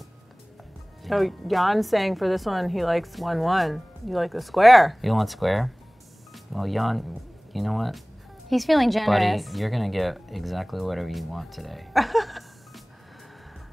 So Jan's saying for this one he likes one one. You like the square. You want square? Well, Jan, you know what, He's feeling buddy? generous. You're gonna get exactly whatever you want today.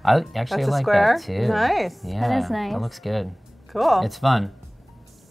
I actually That's a like square? that too. Nice. Yeah, is nice. That looks good. Cool. It's fun.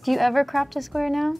Do you ever crop to square now?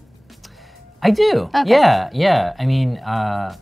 I do. Okay. Yeah, yeah. I mean, uh,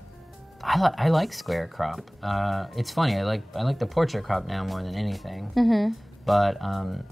I like I like square crop. Uh, it's funny. I like I like the portrait crop now more than anything. Mm-hmm. But um,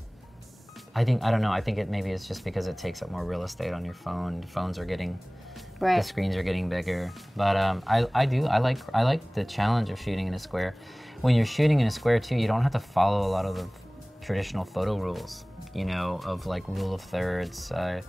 I think I don't know. I think it maybe it's just because it takes up more real estate on your phone. Phones are getting Right. the screens are getting bigger. But um, I, I do I like I like the challenge of shooting in a square. When you're shooting in a square too, you don't have to follow a lot of the traditional photo rules. You know, of like rule of thirds. Uh,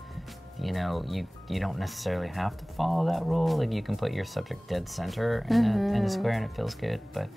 you know, you you don't necessarily have to follow that rule. Like you can put your subject dead center in, a, in a square and it feels good. But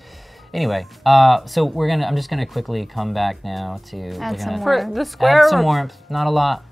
anyway, uh, so we're gonna I'm just gonna quickly come back now to Add some gonna for the square. add some warmth. Not a lot.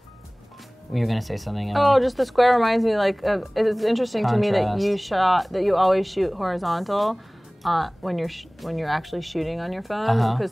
You were gonna say something. Emily? Oh, just the square reminds me like of, it's interesting to me that you shot that you always shoot horizontal uh, when you're sh- when you're actually shooting on your phone Uh-huh.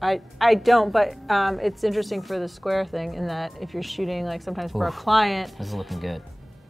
Because I I don't, but um, it's interesting for the square thing in that if you're shooting like sometimes for a client This is looking good.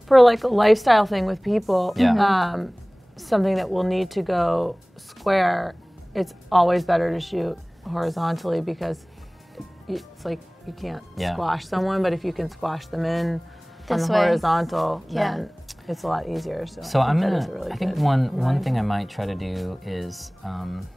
for like a lifestyle thing with people, Yeah. Mhm. um, something that will need to go square, it's always better to shoot horizontally because it's like you can't Yeah. squash someone, but if you can squash them in on the way. horizontal, Yeah. then it's a lot easier. So, So I I'm gonna. is a really I think good one one thing I might try to do is um,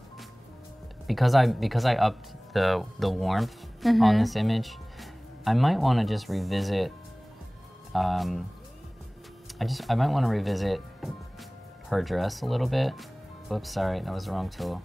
because I because I upped the the warmth Mm-hmm. on this image, I might want to just revisit. Um, I just I might want to revisit her dress a little bit. Whoops, sorry, that was the wrong tool.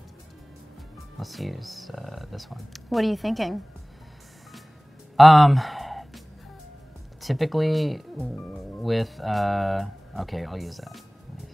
Let's use uh, this one. What are you thinking? Um, typically with, uh, okay, I'll use that.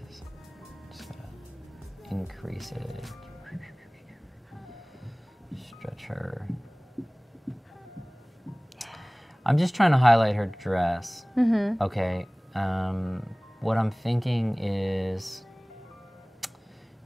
Just, just gotta increase it. Stretch her. I'm just trying to highlight her dress. Mm-hmm. Okay. Um, what I'm thinking is,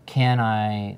can I,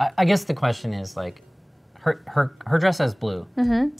I? I guess the question is like, her her her dress has blue.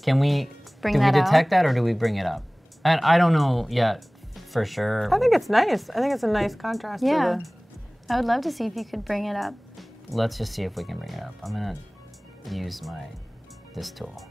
Can we. Bring do that we out? detect that or do we bring it up? And I don't know yet for sure. I think it's nice. I think it's a nice contrast Yeah. to I would love to see if you could bring it up. Let's just see if we can bring it up. I'm gonna use my this tool.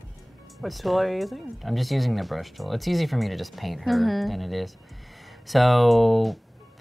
What tool are you using? I'm just using the brush tool. It's easy for me to just paint her Mm-hmm. than it is. So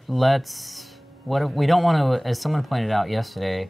let's. What if we don't want to? As someone pointed out yesterday,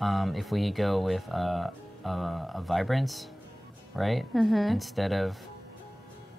um, if we go with uh, a, a vibrance, right, Mm-hmm. instead of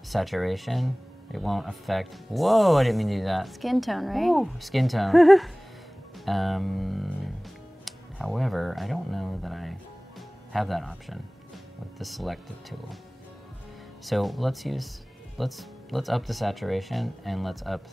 saturation, it won't affect. Whoa! I didn't mean to do that. Skin tone, right? Skin tone. um, however, I don't know that I have that option with the selective tool. So let's use let's let's up the saturation and let's up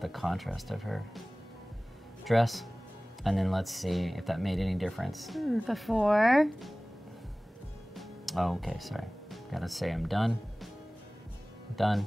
the contrast of her dress, and then let's see if that made any difference. Before. Oh, okay, sorry. Gotta say I'm done. Done.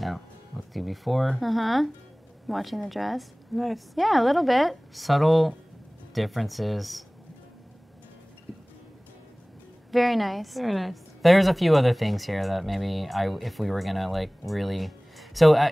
Now let's do before. Uh huh. Watching the dress. Nice. Yeah, a little bit. Subtle differences Very nice. Very nice. There's a few other things here that maybe I, if we were gonna like really, so uh,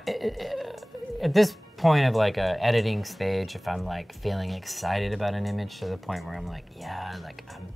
at this point of like a editing stage, if I'm like feeling excited about an image to the point where I'm like, yeah, like I'm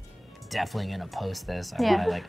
definitely gonna post this. I Yeah. wanna like,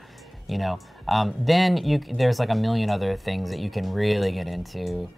you know, um, then you there's like a million other things that you can really get into,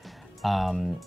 um,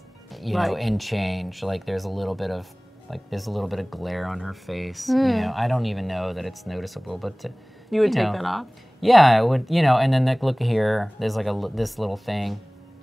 you know, Right. and change. Like there's a little bit of like there's a little bit of glare on her face. Hmm. You know, I don't even know that it's noticeable, but. To, You would You take know. that off? yeah, I would, you know, and then like, look here, there's like a li- this little thing.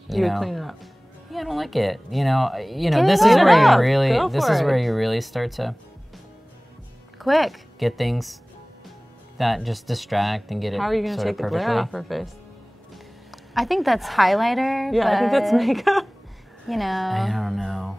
You, You, know, would clean it up. yeah, I don't like it. You know, you know, Clean this it is up. where Go you really, this is it. where you really start to Quick. get things that just distract and get it How are you going to sort take the glare off her face? I think that's highlighter. Yeah, I think that's makeup. You know. I don't know.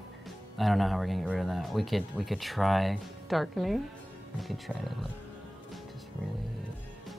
I don't know how we're gonna get rid of that. We could, we could try. Darkening. We could try to look, just really.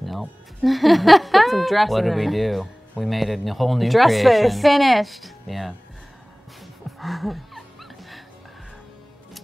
Nope. Put some dress What in did we do? We made a whole new Dress creation. face. Finished. Yeah.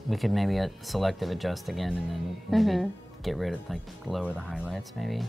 we could maybe uh, selective adjust again and then maybe Mm-hmm. get rid of like lower the highlights maybe.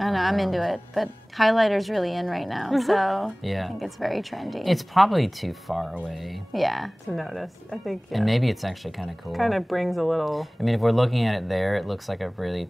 I don't know. I'm into it, but highlighter's really in right now, so yeah. I think it's very trendy. It's probably too far away. yeah. To notice. I think yeah. And maybe it's actually kind of cool. kind of brings a little, I mean, if we're looking at it there, it looks like a really,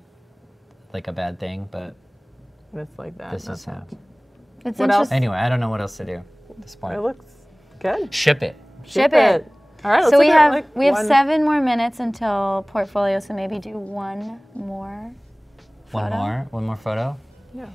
like a bad thing, but it's like that. this is so how. It's What else? interesting. Anyway, I don't know what else to do at this point. It looks good. Ship it. Ship it. All right, So we have like, we have one- seven more minutes until portfolio, so maybe do one more. Photo. One more. One more photo. Yeah.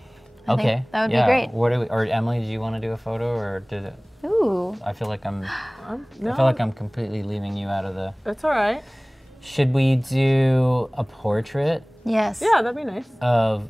I okay. that would be great. What do we, or Emily, do you want to do a photo, or did it? Ooh. I feel like I'm. No, I feel like I'm completely leaving you out of the. It's all right. Should we do a portrait Yes. Yeah, that'd be nice. of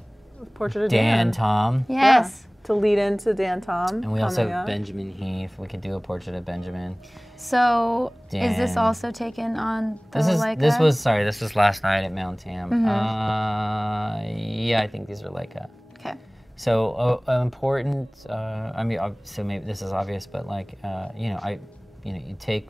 Portrait of Dan Dan. Tom? Yes. To lead into Dan Tom. And we also have up. Benjamin Heath. We could do a portrait of Benjamin. So is this also taken on the This is Leica? this was sorry. This was last night at Mount Tam. Mm-hmm. Uh, yeah, I think these are Leica. Okay. So uh, important. Uh, I mean, so maybe this is obvious, but like uh, you know, I, you know, you take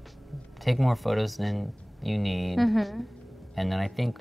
take more photos than you need, Mm-hmm. and then I think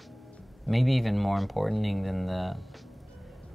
maybe even more important than the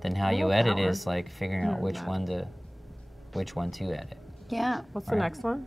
than how you edit that is like figuring out which that. one to which one to edit. Yeah. What's the next one?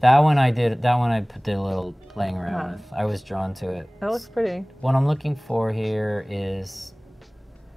That one I did. That one I did a little playing around Uh-huh. with. I was drawn to it. That looks pretty. What I'm looking for here is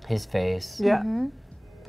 his face. Yeah. Mm-hmm.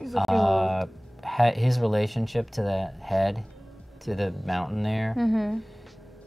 He's looking uh, ha- his relationship to the head, to the mountain there,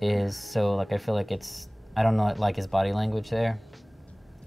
is so like I feel like it's I don't know like his body language there,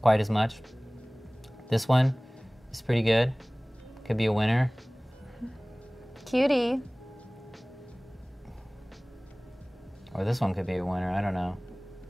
quite as much. This one is pretty good. Could be a winner. Cutie. Or this one could be a winner. I don't know.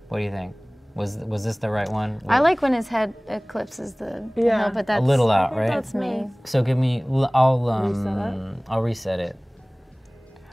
What do you think? Was was this the right one? I like when his head eclipses the the Yeah. hill, but a little out, right? that's me. So give me. l- I'll um. Reset? I'll reset it.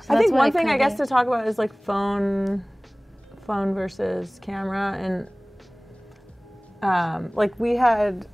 So I think one thing I guess be. to talk about is like phone, phone versus camera, and um, like we had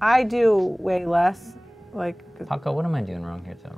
I do way less, like Paco, what am I doing wrong here, though?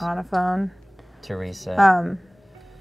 on a phone. teresa. Um,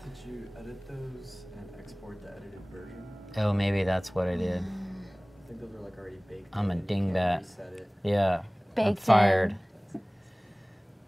Did you edit those and export the edited version? oh, maybe that's what I did. I think those are like already baked. I'm a in, you dingbat. Reset it. Yeah. I'm Baked in. fired.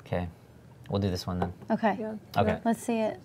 Okay. We'll do this one then. Okay. yeah. Okay. Let's see it.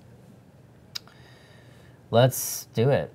Let's do it.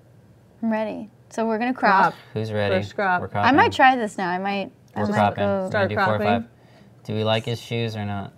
I'm ready. So we're gonna crop. Crop. Who's ready? First crop. We're I might try this now. I might. We're might cropping. go- We're Start gonna do four or cropping. five. Do we like his shoes or not?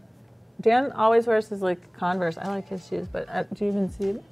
Dan always wears his like Converse. I like his shoes, but uh, do you even see it?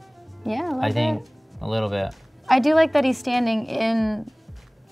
Yeah, a I think bit. a little bit. I do like that he's standing in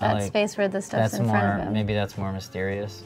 that like- space where the stuff's That's in front of more. him. Maybe that's more mysterious.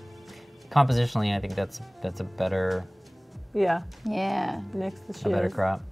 Compositionally, I think that's that's a better Yeah, Yeah. next the shoes. a better crop.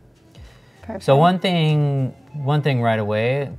Perfect. So one thing one thing right away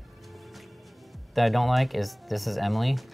that I don't like is this is Emily.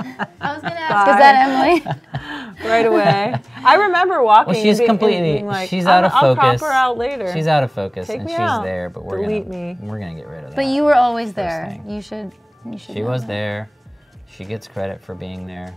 I was gonna ask, is that Emily? right away. I remember walking. Well, she's and completely being like, she's out of I'll focus. crop her out later. She's out of focus Take and she's out. there, but we're Delete gonna me. we're gonna get rid of that. but you were always there. thing. You should. You should. She was that. there. She gets credit for being there.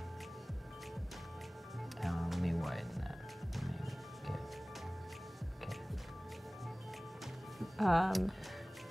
Um,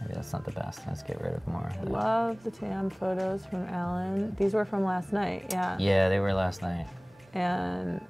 Maybe that's not the best. Let's get rid of more. of love the Tam photos from Alan. These were from last night. Yeah. Yeah, they were last night. And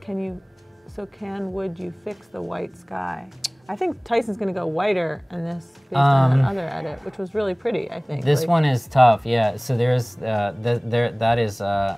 can you? So can would you fix the white sky? I think Tyson's gonna go whiter in this based on Um, that other edit, which was really pretty. I think This Like, one is tough. Yeah. So there's uh, th- there that is uh,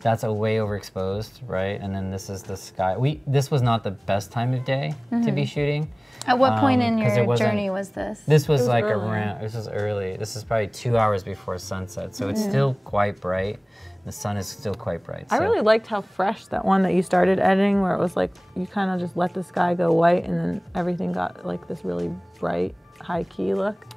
that's a way overexposed, right? And then this is the sky. We this was not the best time of day to be shooting. At what point Um, in 'cause it your journey was this? This was, was like earlier. around. This was early. This is probably two hours before sunset, so Mm-hmm. it's still quite bright. The sun is still quite bright. I really liked how fresh that one that you started editing, where it was like you kind of just let the sky go white, and then everything got like this really bright, high key look.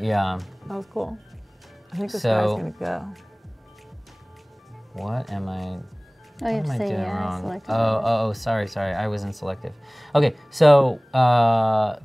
Yeah. That was cool. I think this So- guy's gonna go. What am I? Oh, you What have to say yeah. wrong? Oh, oh, oh, sorry, sorry. I wasn't selective. Okay, so uh,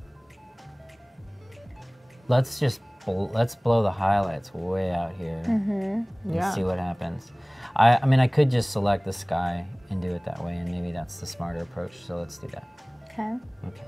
let's just bl- let's blow the highlights way out here and Yeah. see what happens. I, I mean, I could just select the sky and do it that way, and maybe that's the smarter approach. So let's do that. Okay. Okay.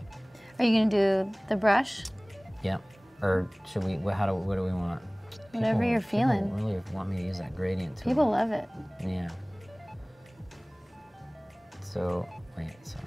Are you gonna do the brush? Yeah. Or should we? How do? What do we want? Whatever you're people feeling. Really want me to use that gradient tool. People love it. Yeah. So wait, sorry.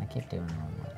I keep doing the wrong one.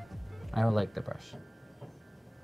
I don't like the brush.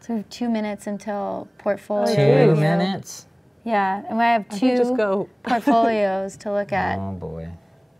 So we have two minutes until portfolio. Two Two minutes. Yeah, and I have I just two go. portfolios to look at. Oh boy.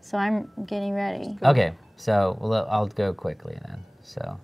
So I'm getting ready. Okay, so well, I'll go quickly then. So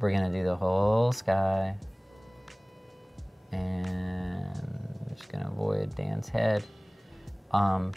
we're gonna do the whole sky, and we're just gonna avoid Dan's head. Um,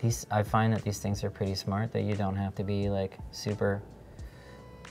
these I find that these things are pretty smart. That you don't have to be like super.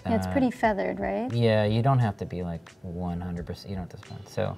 Yeah, it's uh, pretty feathered, right? Yeah, you don't have to be like 100%. You don't have to spend. So,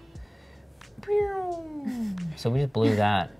so we just blew that.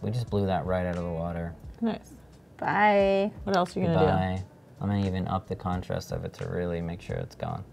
We just blew that right out of the water. Nice. Bye. What else are you gonna Goodbye. I'm gonna even up the contrast of it to really make sure it's gone.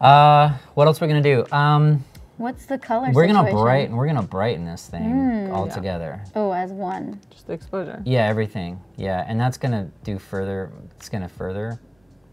Uh, what else we're gonna do? Um, What's the color we're gonna situation? brighten. We're gonna brighten this thing Mm. all Yeah. together. Oh, as one. Just the exposure. Yeah, everything. Yeah, and that's gonna do further. It's gonna further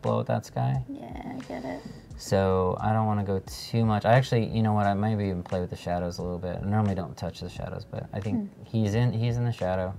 blow out that sky. Yeah, I get it. So I don't want to go too much. I actually, you know what? I maybe even play with the shadows a little bit. I normally don't touch the shadows, but I think he's in. He's in the shadow.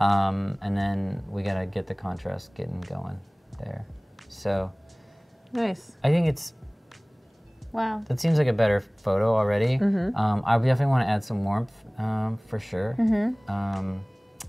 Um, and then we gotta get the contrast getting going there. So Nice. I think it's Wow. that seems like a better photo already. Um, I definitely want to add some warmth um, for sure. Um,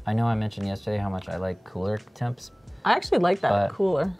I know I mentioned yesterday how much I like cooler temps. I actually like that But- cooler.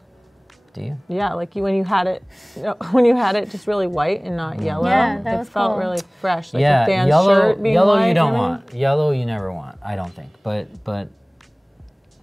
Do you? Yeah, like you when you had it, you know, when you had it just really white and not yellow. Yeah, that it was felt cool. really fresh. Like yeah, with Dan's yellow. shirt being yellow white, you don't know? want. Yellow you never want. I don't think. But but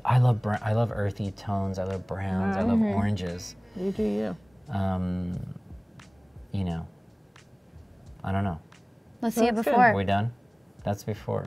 I love br- I love earthy tones. I love browns. I love Mm-hmm. oranges. You do you. Um, you know. I don't know. Let's see it Looks good. before. Are we done? That's before.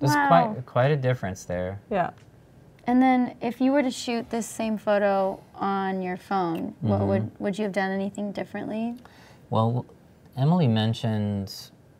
There's Wow. quite quite a difference there. Yeah. And then, if you were to shoot this same photo on your phone, what Mm-hmm. would would you have done anything differently? Well, Emily mentioned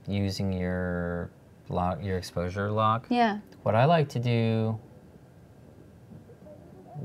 using your lock your exposure lock. Yeah. What I like to do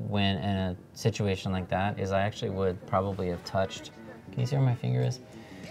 when in a situation like that is I actually would probably have touched. Can you see where my finger is?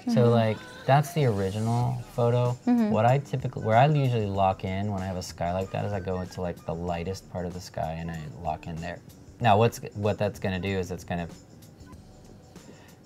So mm-hmm. like that's the original photo. Mm-hmm. What I typically, where I usually lock in when I have a sky like that is I go into like the lightest part of the sky and I lock in there. Now what's what that's gonna do is it's gonna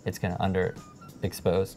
it's gonna under expose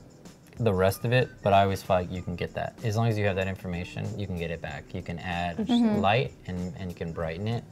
the rest of it, but I always feel like you can get that. As long as you have that information, you can get it back. You can add mm-hmm. light and, and you can brighten it.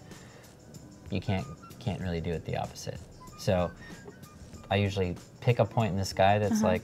You can't can't really do it the opposite. So I usually pick a point in the sky that's uh-huh. like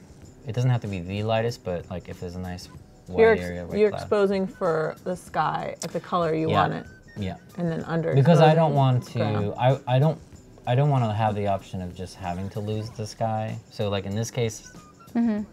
it doesn't have to be the lightest, but like if there's a nice white You're, ex- area, white you're cloud. exposing for the sky at the color you Yeah. want it, Yeah. and then under. because I don't want to ground. I, I don't I don't want to have the option of just having to lose the sky. So like in this case Mm-hmm.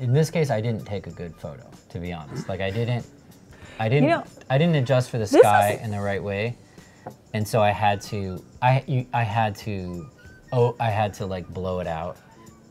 In this case I didn't take a good photo to be honest. Like I didn't I didn't know, I didn't adjust for the sky is- in the right way. And so I had to I you, I had to oh I had to like blow it out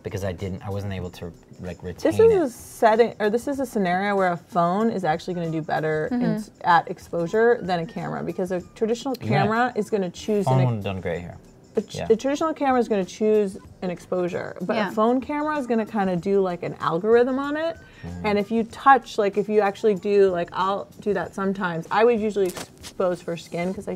because I didn't I wasn't able to like retain This is it. a setting, or this is a scenario where a phone is actually going to do better Mm-hmm. at exposure than a camera because a traditional camera is going to choose Phone an, done great here. a, yeah. a traditional camera is going to choose an exposure, but Yeah. a phone camera is going to kind of do like an algorithm on it. Mm-hmm. And if you touch, like if you actually do, like I'll do that sometimes. I would usually expose for skin because I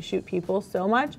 shoot people so much.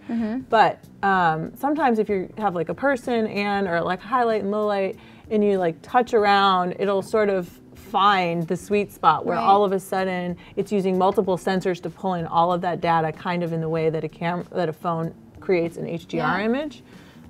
But um, sometimes if you have like a person and or like highlight and low light, and you like touch around, it'll sort of find the sweet spot where Right. all of a sudden it's using multiple sensors to pull in all of that data, kind of in the way that a cam that a phone creates an HDR Yeah. image.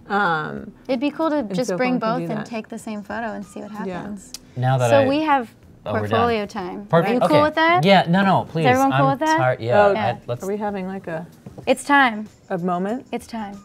Um, It'd be cool to just so bring both and that. take the same photo and see what happens. Now that So I, we have Oh, we're done. portfolio time. Perfect. Are you okay. cool with that? Yeah, no, no, please. Is everyone cool I'm with that? tired- Yeah, Oh, I- Yeah. let's are we having like a, It's time. a moment? It's time.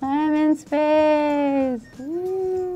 I'm in space. Ooh.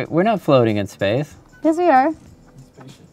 Wait, wait, we're not floating in space. Yes, we are. Spaceship.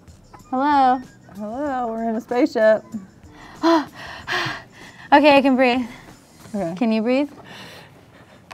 Hello. Hello, we're in a spaceship. Okay, I can breathe. Okay. Can you breathe?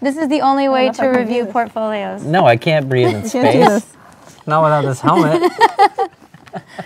This is the only way to I can do review this. portfolios. No, I can't breathe in space. this. Not without this helmet.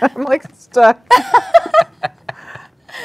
I'm like stuck. I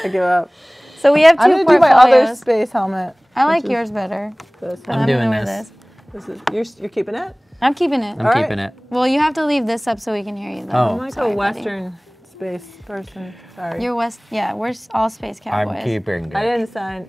give up. So we have 2 I'm gonna do my other space helmet. I like yours better. This but I'm doing gonna this. This is you're, you're keeping it. I'm keeping it. I'm All right. keeping it. Well, you have to leave this up so we can hear you, though. Oh. I'm like Sorry, a buddy. Western space person. Sorry. You're West. Yeah, we're all space cowboys. I'm keeping it. I didn't sign.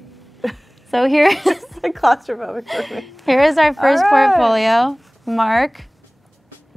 So here is It's like claustrophobic for me. here is our first All right. portfolio. Mark,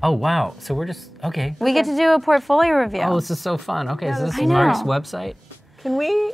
Oh wow! So we're just okay. we get to do a portfolio review. Oh, this is so fun. Okay, Yeah, is this this is- I Mark's know. website? Can we?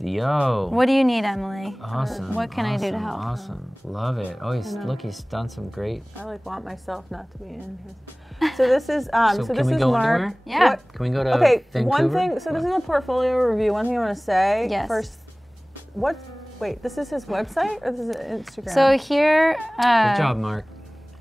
Yo. what do you need, Emily? Awesome. What can I do to help? Awesome. Love it. Oh, he's, look, he's done some great. I like want myself not to be in here. So this is um. So So, can this we is go Mark. anywhere? Yeah. What- Can we go to Okay, Vancouver? one thing. So this is a portfolio review. One thing I want to say. Yes. First, what? Wait, this is his website or this is Instagram? So here, uh, Good job, Mark.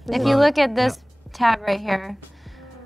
if Love you it. look at this tab right here,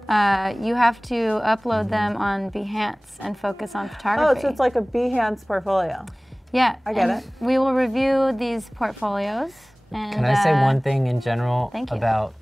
uh, you have to upload them on Behance and focus on photography. oh, so it's like a Behance portfolio. yeah, I get it. We will review these portfolios. And, Can I say uh, one thing in general about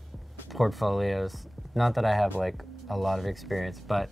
portfolios? Not that I have like a lot of experience, but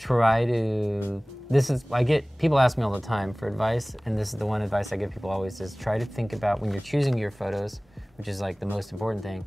try to. This is I get people ask me all the time for advice, and this is the one advice I give people always: is try to think about when you're choosing your photos, which is like the most important thing.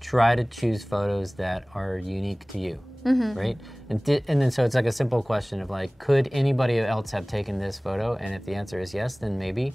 Try to choose photos that are unique to you, Mm-hmm. right? And and then so it's like a simple question of like, could anybody else have taken this photo? And if the answer is yes, then maybe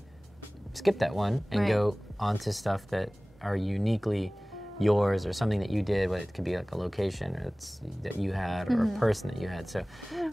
skip that one and Right. go on to stuff that are uniquely yours or something that you did but it could be like a location or it's that you had or Mm-hmm. a person that you had so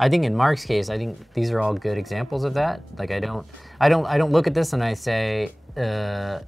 i think in mark's case i think these are all good examples of that like i don't i don't i don't look at this and i say uh,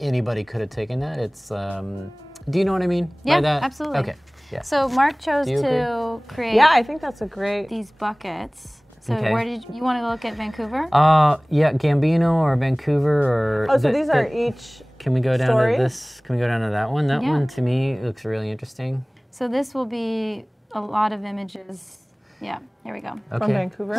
anybody could have taken that it's um, do you know what i mean by Yeah, that absolutely. okay yeah So Mark chose to create Yeah, I think that's a great. these buckets. So Okay. where did you, you want to look at Vancouver? Uh, yeah, Gambino or Vancouver or. Oh, so the- these the- are each. Can we go down stories? to this? Can we go down to that one? That Yeah. one to me looks really interesting. so this will be a lot of images. Yeah, here we go. Okay. Vancouver? So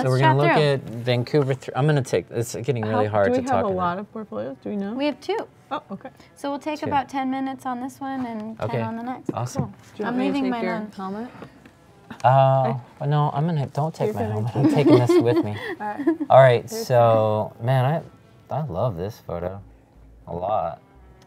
Let's we're gonna look through. at Vancouver. Th- I'm gonna take. It's getting really How- hard do to we talk have a about. lot of portfolios? Do we know? We have two. Oh, okay. So we'll take Two. about 10 minutes on this one and 10 Okay. on the next. Awesome. Do you I'm want leaving my mine your on. helmet? Uh, but no, I'm gonna. Don't take You're my gonna helmet. I'm taking this with me. All right. All right. So, man, I I love this photo a lot.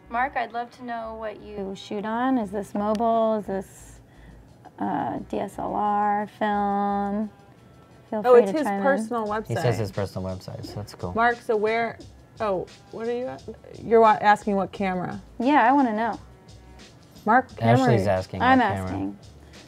Mark, I'd love to know what you shoot on. Is this mobile? Is this uh, DSLR, film? Feel Oh, free it's to his chime in. personal website. He says his personal website, so that's cool. Mark, so where? Oh, what are you? At? You're asking what camera? Yeah, I want to know. Mark, camera. Ashley's asking. I'm what camera. asking.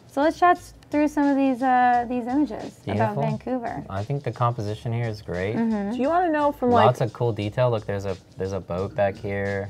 So let's chat through some of these uh, these images about Vancouver. I think the composition here is great. Mm-hmm. Do you want to know from like? Lots of cool detail. Look, there's a there's a boat back here.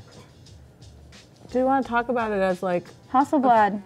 do you want to talk about it as like Hasselblad.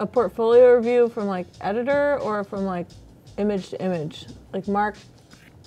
a portfolio review from like editor or from like image to image? Like Mark.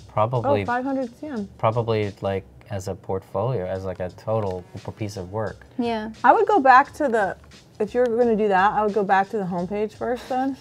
Probably Oh, 500 cm. probably like as a portfolio, as like a total piece of work. Yeah. I would go back to the. If you're going to do that, I would go back to the homepage first. Then.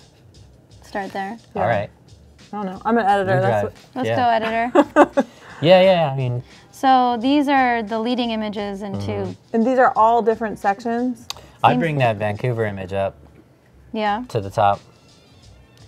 Start there. Yeah. All right. I don't know. I'm an editor. That's what, Let's yeah. go, editor. Yeah, yeah. I mean, so these are the leading images into. Mm-hmm. and these are all different sections. I'd bring that Vancouver image up Yeah. to the top.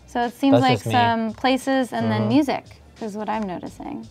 So it seems That's like just me. Mm-hmm. some places and then music is what I'm noticing.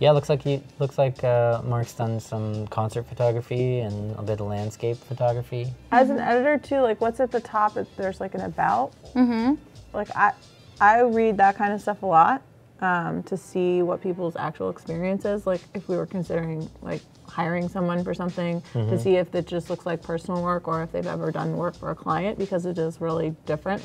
Yeah, looks like he looks like uh, Mark's done some concert photography and a bit of landscape photography. As an editor too, like what's at the top? If there's like an about. Mm-hmm. Like I, I read that kind of stuff a lot um, to see what people's actual experience is. Like if we were considering like hiring someone for something to see if it just looks like personal work or if they've ever done work for a client because it is really different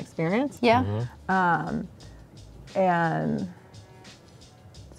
experience. Yeah. Mm-hmm. And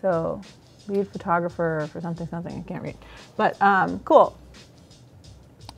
so, lead photographer for something something I can't read, but um, cool.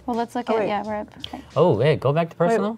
Well, let's look Oh, at wait. yeah. We're at, okay. Oh, hey, go back to personal.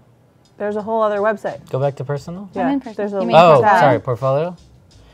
There's a whole other website. Go back to personal. Yeah, in person. there's a You mean Oh, portfolio? sorry, portfolio.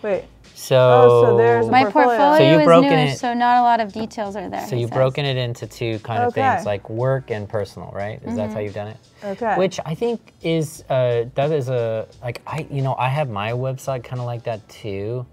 wait. So, Oh, so there's a My portfolio. portfolio, So you've is broken newish, it- so not a lot of details are there. So you've says. broken it into two kind of Okay. things, like work and personal, right? Is that how you've done it? Okay. Which I think is uh, that is a like I you know I have my website kind of like that too.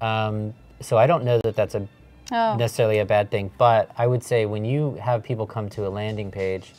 Um, so I don't know that that's a Oh, necessarily a bad thing, but I would say when you have people come to a landing page,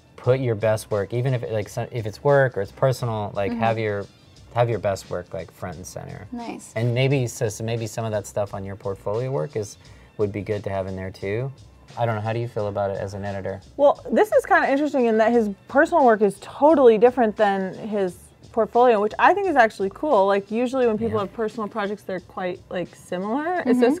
put your best work, even if it, like so- if it's work or it's personal, like mm-hmm. have your have your best work like front and center. nice. And maybe so, so maybe some of that stuff on your portfolio work is would be good to have in there too. I don't know. How do you feel about it as an editor? Well, this is kind of interesting in that his personal work is totally different than his portfolio, which I think is actually cool. Like usually when people Yeah. have personal projects, they're quite like similar. It's just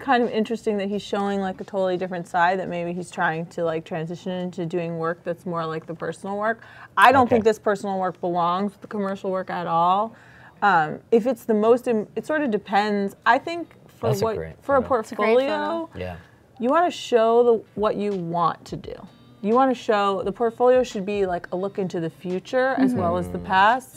kind of interesting that he's showing like a totally different side that maybe he's trying to like transition into doing work that's more like the personal work. I don't think this personal work belongs with the commercial work at all. Um, if it's the most, im- it sort of depends. I think for That's a what great for a photo. A portfolio, Yeah. you want to show the what you want to do. You want to show the portfolio should be like a look into the future as well as the mm. past.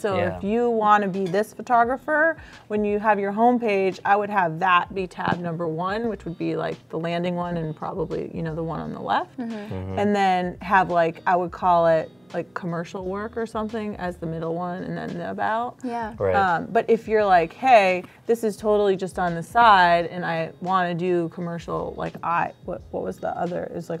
So Yeah. if you want to be this photographer, when you have your homepage, I would have that be tab number one, which would be like the landing one and probably you know the one on the left, mm-hmm. Mm-hmm. and then have like I would call it like commercial work or something as the middle one, and then the about. Yeah. Right. Um, but if you're like, hey, this is totally just on the side, and I want to do commercial, like eye, what what was the other? Is like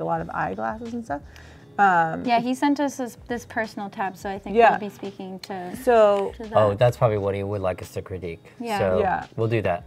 a lot of eyeglasses and stuff. Um, Yeah, he sent us this, this personal tab, so I think Yeah. we'll be speaking to, So to that. oh, that's probably what he would like us to critique. Yeah. So Yeah. we'll do that.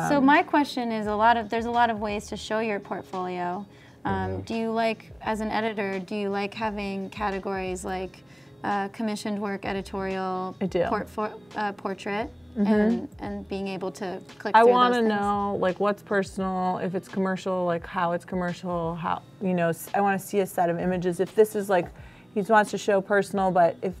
so my question is a lot of there's a lot of ways to show your portfolio. Um, Mm-hmm. Do you like, as an editor, do you like having categories like uh, commissioned work, editorial, I do. Uh, portrait, and and being able to click I want to know like what's personal, if it's commercial, like how it's commercial, how you know. I want to see a set of images. If this is like he wants to show personal, but if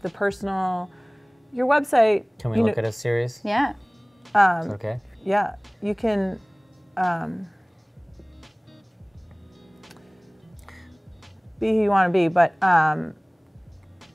the personal, your website, Can we look know, at a series? Yeah. um, Okay. yeah, you can. Um, be who you want to be, but um,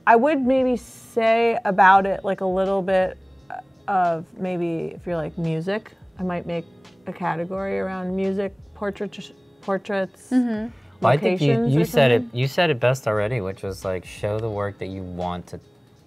I would maybe say about it like a little bit. uh, of maybe if you're like music, I might make a category around music portraits, portraits, Well, I think you, you said it. You said it best already, which was like show the work that you want to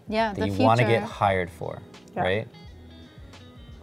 Yeah, that the you future. want to get hired for, Yeah. right?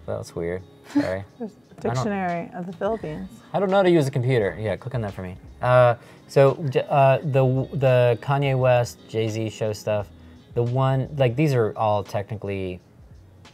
Well, that's weird. Sorry. Dictionary of the Philippines. I don't know how to use a computer. Yeah, click on that for me. Uh, so uh, the the Kanye West Jay Z show stuff, the one like these are all technically,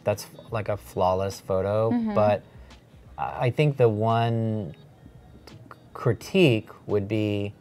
that's like a flawless photo, but I I think the one critique would be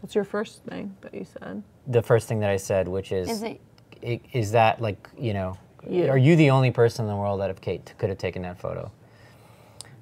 What's your first thing that you said? the first thing that I said, which is Is it? i- that like you know Yeah. are you the only person in the world that have Kate could have taken that photo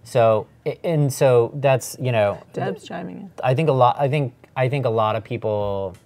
so and so that's you know Deb's chiming in. i think a lot i think i think a lot of people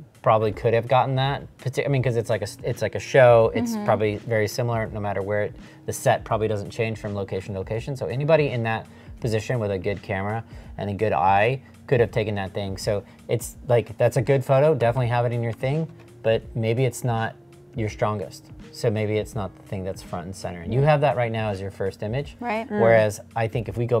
probably could have gotten that i mean because it's like a it's like a show. It's mm-hmm. probably very similar no matter where it, the set probably doesn't change from location to location. So anybody in that position with a good camera and a good eye could have taken that thing. So it's like that's a good photo. Definitely have it in your thing but maybe it's not your strongest so maybe it's not the thing that's front and center and you have that right now as your first image Right. Mm. whereas i think if we go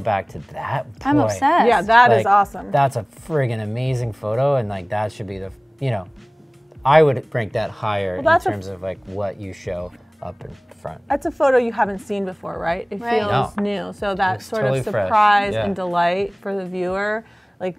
back to that I'm boy, obsessed. Yeah, that is like, awesome. That's a friggin' amazing photo, and like that should be the, you know, I would rank that higher in terms of like what you show up in front. That's a photo you haven't seen before, right? It Right. feels No. new. So that sort totally of surprise Yeah. and delight for the viewer, like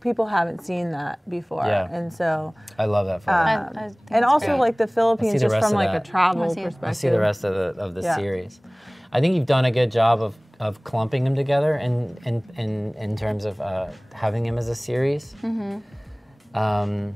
people haven't seen that before. Yeah. And so, I love that photo. I- um, I think and also great. like the Philippines, the just rest from of like a travel Wanna see it. perspective. I see the rest of the of the Yeah. series. I think you've done a good job of of clumping them together in in in, in terms of uh, having them as a series. Mm-hmm. Um,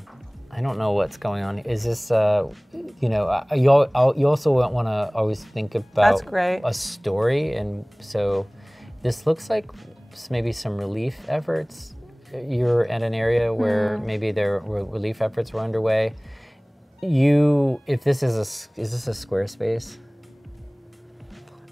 I don't know what's going on. Is this, uh, you know, uh, you, al- al- you also want to always think about That's great. a story, and so this looks like maybe some relief efforts. You're at an area where Hmm. maybe their relief efforts were underway. You, if this is a, is this a Squarespace?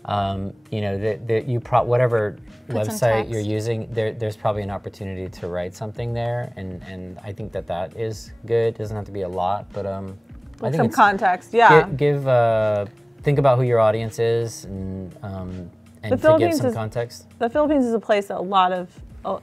Um, you know, that that you pro- whatever Put website you're using, there, there's probably an opportunity to write something there, and, and I think that that is good. doesn't have to be a lot, but um, I think Some context, yeah. Give, give uh, think about who your audience is, and um, and The to give Philippines some is- context. the Philippines is a place that a lot of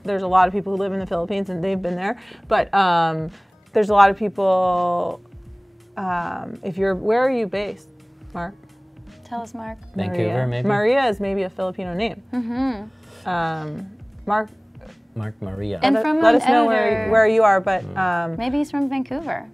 there's a lot of people who live in the Philippines and they've been there, but um, there's a lot of people. Um, if you're, where are you based, Mark? Tell us, Mark. Vancouver, Maria. maybe. Maria is maybe a Filipino name. Mm-hmm. Um, Mark, Mark Maria. And let, from let an us know where, where you are, but um, Maybe he's from Vancouver.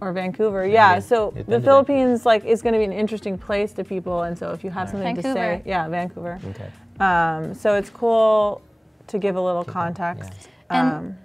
or Vancouver. Yeah. Maybe. So You've the been to Philippines like is going to be an interesting place to people, and so if you have something to say, yeah, Vancouver. okay. Um, so it's cool to give a little context. And- Um,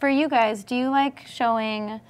For you guys, do you like showing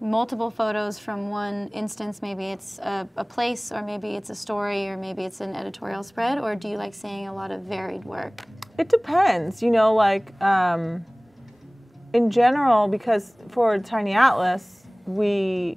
multiple photos from one instance? Maybe it's a, a place, or maybe it's a story, or maybe it's an editorial spread, or do you like seeing a lot of varied work? It depends, you know, like um, in general, because for Tiny Atlas, we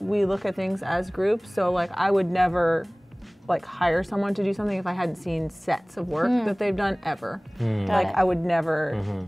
we look at things as groups. So like I would never like hire someone to do something if I hadn't seen sets of work that they've done ever. Like it. I would never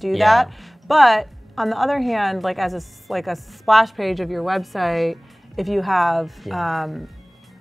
do Yeah. that. But on the other hand, like as a like a splash page of your website, if you have Yeah. um,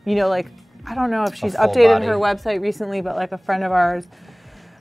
you know, like I don't know if she's updated body. her website recently, but like a friend of ours,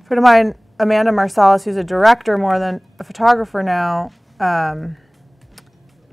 friend of mine, Amanda Marsalis, who's a director more than a photographer now, um,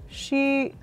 she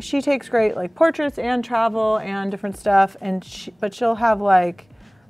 she takes great like portraits and travel and different stuff, and she, but she'll have like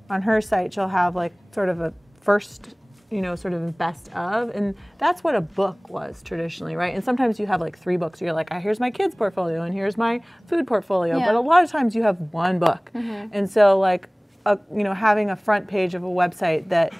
on her site she'll have like sort of a first you know sort of best of and that's what a book was traditionally right? And sometimes you have like three books you're like ah, here's my kids portfolio and here's my food portfolio Yeah. but a lot of times you have one book. And so like a, you know having a front page of a website that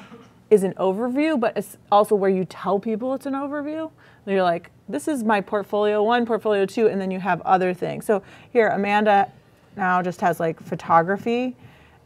is an overview but it's also where you tell people it's an overview you're like this is my portfolio one portfolio two and then you have other things. So here amanda now just has like photography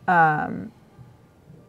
um,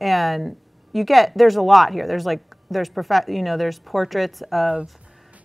and you get there's a lot here. There's like there's prof- you know there's portraits of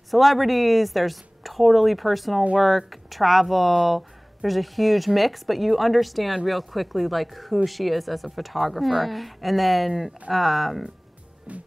celebrities there's totally personal work travel. There's a huge mix but you understand real quickly like who she is as a photographer. And then um,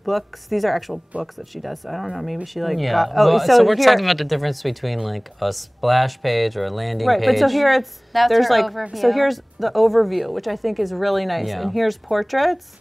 books. These are actual books that she does. So I don't know. Maybe she like Yeah. got. Oh, well, so, we're here- talking about the difference between like a splash page or a landing Right, page. Right, but so here it's That's there's her like so here's the overview, which I think is really nice. Yeah. And here's portraits,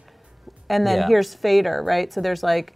and then Yeah. here's fader, right? So there's like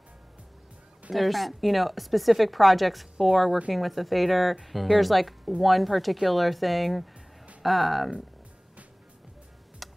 there's Different. you know specific projects for working with the fader. Mm-hmm. Here's like one particular thing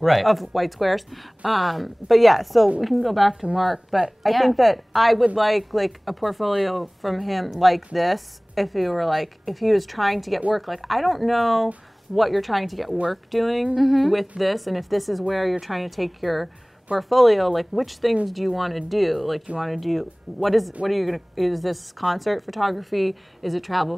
right. of white squares. Um, but yeah, so we can go back to Mark. But I Yeah. think that I would like like a portfolio from him like this if he were like if he was trying to get work. Like I don't know what you're trying to get work doing with this, and if this is where you're trying to take your portfolio like which things do you want to do like do you want to do what is what are you gonna is this concert photography is it travel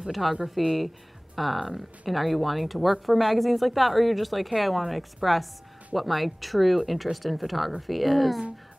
photography um, and are you wanting to work for magazines like that or you're just like hey i want to express what my true interest in photography is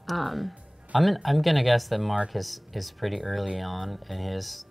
um, I'm in, I'm gonna guess that Mark is is pretty early on in his.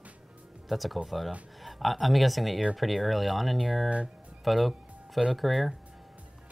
That's a cool photo. I, I'm guessing that you're pretty early on in your photo photo career.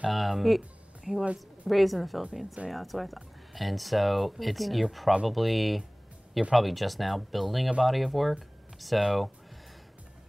Um, he, he was raised in the philippines so yeah that's what i thought and so it's you're probably you're probably just now building a body of work so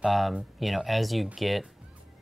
um, you know as you get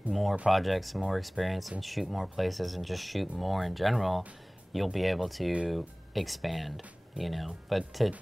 more projects more experience and shoot more places and just shoot more in general you'll be able to expand you know? But to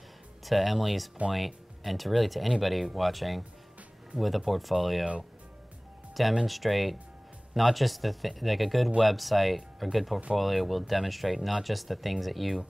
to emily's point and to really to anybody watching with a portfolio demonstrate not just the th- like a good website or good portfolio will demonstrate not just the things that you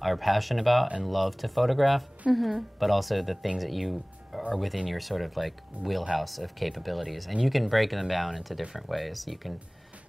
are passionate about and love to photograph, mm-hmm. but also the things that you are within your sort of like wheelhouse of capabilities, and you can break them down into different ways. You can,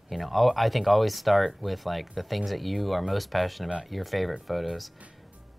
you know, I think always start with like the things that you are most passionate about, your favorite photos,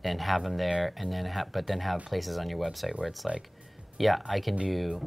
and have them there, and then ha- but then have places on your website where it's like, yeah, I can do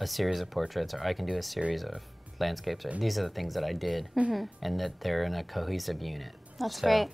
a series of portraits, or I can do a series of landscapes. Or these are the things that I did, mm-hmm. and that they're in a cohesive unit. That's So- great.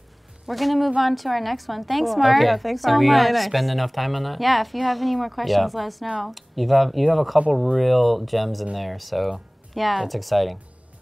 We're gonna move on to our next one. Thanks, Cool. Mark. Okay, Yeah, thanks, so Mark. we Really nice. spend enough time on that. Yeah, if you have any more questions, Yeah. let us know. You have you have a couple real gems in there, so Yeah, it's exciting.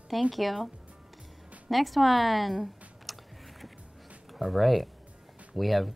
thank you. Next one. All right, we have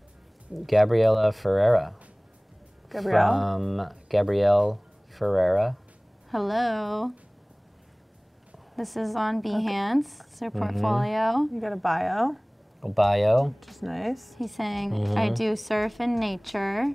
Gabriela Ferreira gabrielle from Gabrielle Ferreira. Hello. This is on Behance. It's their mm-hmm. portfolio. you got a bio Bio, which is nice He's saying, I do surf in nature.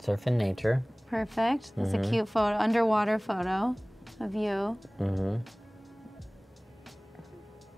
surf in nature. Perfect. That's a cute photo, underwater photo of you. Mm-hmm.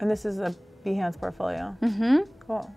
and this is a behance portfolio Mm-hmm. cool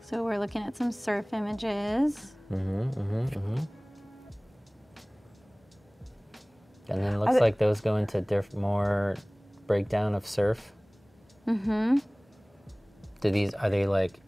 So we're looking at some surf images. Mm-hmm. Mm-hmm. Mm-hmm. And then it looks thi- like those go into diff- more breakdown of surf. Mm-hmm. Do these are they like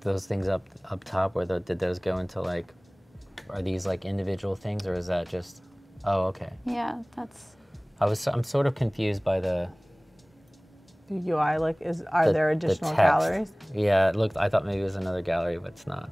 those things up up top, or the, did those go into like? Are these like individual things, or is that just? Oh, okay. Yeah, that's I was I'm sort of confused by the. the ui like is are the- there additional text. galleries Yeah, it looked. I thought maybe it was another gallery, but it's not.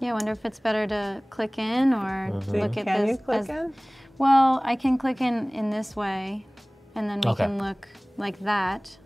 yeah. I wonder if it's better to click in or Mm-hmm. look at can this. you click as- in Well, I can click in in this way, and then we Okay. can look like that.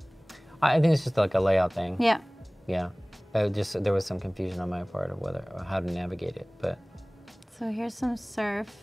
I, I think it's just like a layout thing. Yeah. Yeah. I just there was some confusion on my part of whether or how to navigate it, but So here's some surf.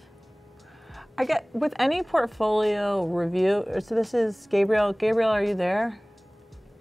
I get with any portfolio review. So this is Gabriel. Gabriel, are you there?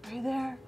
Are you there?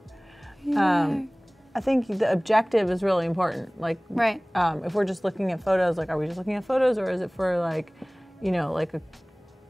Um, I think the objective is really important. Like, Right. um, if we're just looking at photos, like, are we just looking at photos, or is it for like, you know, like a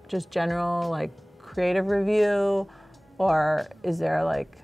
just general like creative review, or is there like,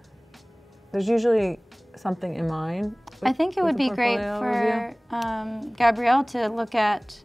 there's usually something in mind. I think it would be great for um, Gabrielle to look at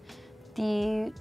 the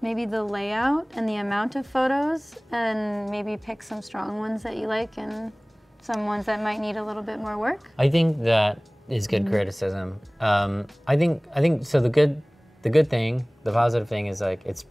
maybe the layout and the amount of photos, and maybe pick some strong ones that you like and some ones that might need a little bit more work. I think that is good criticism. Um, I think I think so. The good the good thing, the positive thing is like it's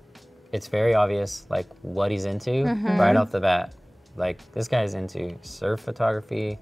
it's very obvious like what he's into right off the bat. Like this guy's into surf photography,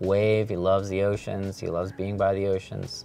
wave. He loves the oceans. He loves being by the oceans.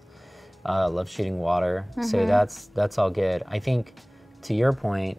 Uh, loves shooting water. So that's that's all good. I think to your point,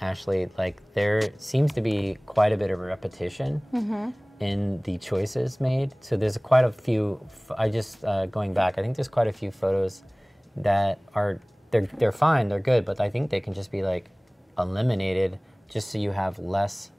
Ashley, like there seems to be quite a bit of repetition in the choices made. So there's quite a few. I just uh, going back. I think there's quite a few photos that are they're they're fine, they're good, but I think they can just be like eliminated, just so you have less,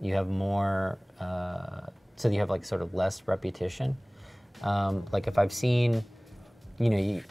you have more, uh, so you have like sort of less repetition. Um, like if I've seen, you know, you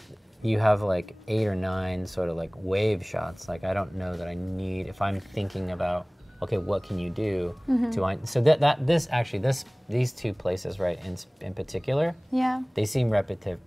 you have like eight or nine sort of like wave shots. Like I don't know that I need if I'm thinking about okay, what can you do to I, so that that this actually this these two places right in in particular Yeah. they seem repetitive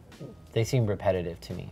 they seem repetitive to me.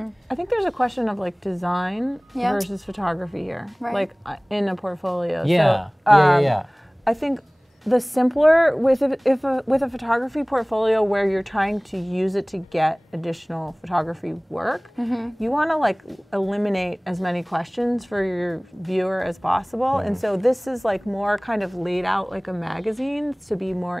I think there's a question of like design Yeah. versus photography here, Right. like uh, in a portfolio. Yeah, So, yeah, yeah, um, yeah. I think the simpler with a, if a, with a photography portfolio where you're trying to use it to get additional photography work, Mm-hmm. you want to like eliminate as many questions for your viewer as possible. And so this is like more kind of laid out like a magazine to be more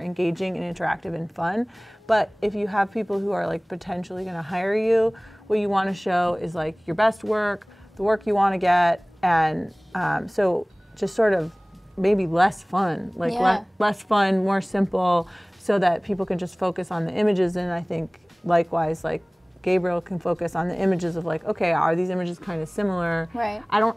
engaging and interactive and fun. But if you have people who are like potentially going to hire you, what you want to show is like your best work, the work you want to get, and um, so just sort of maybe less fun, like Yeah. le- less fun, more simple, so that people can just focus on the images. And I think likewise, like Gabriel can focus on the images of like, okay, are these images kind of similar? Right. I don't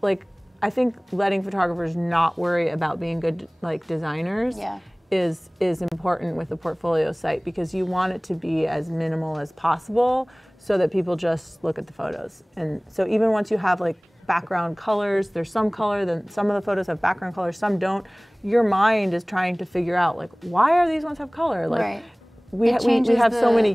like. I think letting photographers not worry about being good like designers Yeah. is is important with a portfolio site because you want it to be as minimal as possible so that people just look at the photos. And so even once you have like background colors, there's some color, then some of the photos have background colors, some don't. Your mind is trying to figure out like why are these ones have color? Like Right. we, ha- we, we have so many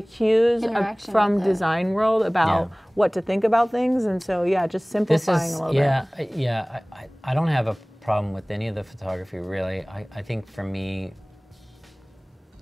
cues of- from with it. design world about Yeah. what to think about things and so yeah, just This simplifying is a little yeah I- yeah I, I, I don't have a problem with any of the photography really. I, I think for me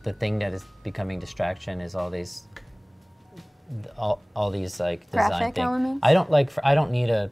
the thing that is becoming distraction is all these all, all these like design Graphic things. elements? I don't like for, I don't need a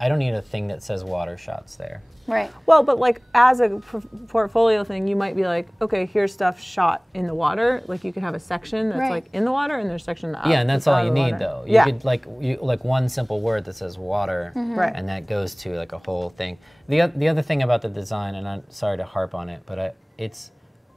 I don't need a thing that says water shots there. Right. Well, but like as a p- portfolio thing, you might be like, okay, here's stuff shot in the water. Like you could have a section that's Right. like in the water, and there's a section that yeah, and that's all you need though. You yeah, could like you like one simple word that says water, mm-hmm. Right. and that goes to like a whole thing. The oth- the other thing about the design, and I'm sorry to harp on it, but I, it's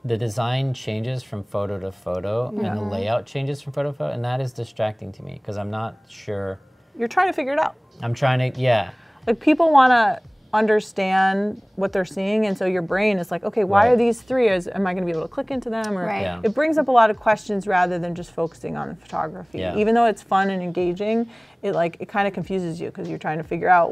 the design changes from photo to photo, and the layout changes from photo to photo, and that is distracting to me because I'm not sure. You're trying to figure it out. I'm trying to yeah. Like people want to understand what they're seeing, and so your brain is like, okay, why are these three? Is am I going to be able to click into them? Or Right. Yeah. it brings up a lot of questions rather than just focusing on the photography. Yeah. Even though it's fun and engaging, it like it kind of confuses you because you're trying to figure out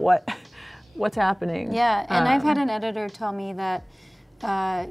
what what's happening. Yeah, and I've had Um, an editor tell me that uh,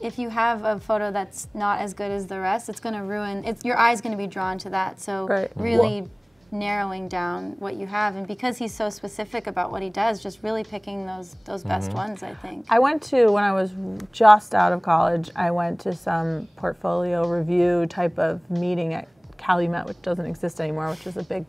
if you have a photo that's not as good as the rest, it's going to ruin. It's your eye's going to be drawn to that. So Right. really narrowing down what you have, and because he's so specific about what he does, just really picking those those best Mm-hmm. ones. I think. I went to when I was just out of college. I went to some portfolio review type of meeting at Calumet, which doesn't exist anymore, which is a big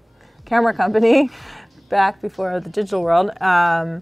camera company back before the digital world. Um,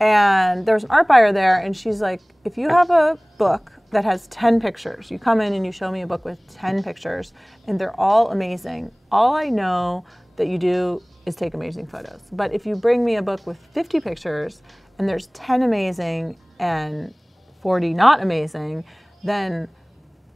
and there was an art buyer there, and she's like, "If you have a book that has 10 pictures, you come in and you show me a book with 10 pictures, and they're all amazing. All I know that you do is take amazing photos. But if you bring me a book with 50 pictures and there's 10 amazing and 40 not amazing, then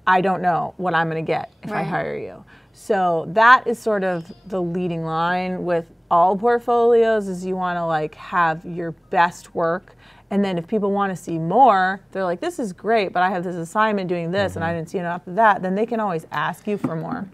I don't know what I'm going to get if I hire you. So that is sort of the leading line with all portfolios is you want to like have your best work and then if people want to see more, they're like this is great, but I have this assignment doing this and mm-hmm. I didn't see enough of that, then they can always ask you for more.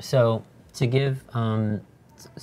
So to give um,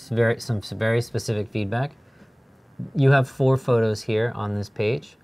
very some very specific feedback, you have four photos here on this page.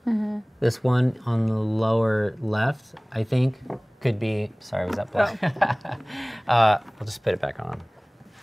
This one on the lower left, I think, could be. Sorry, was that black? uh, I'll just put it back on.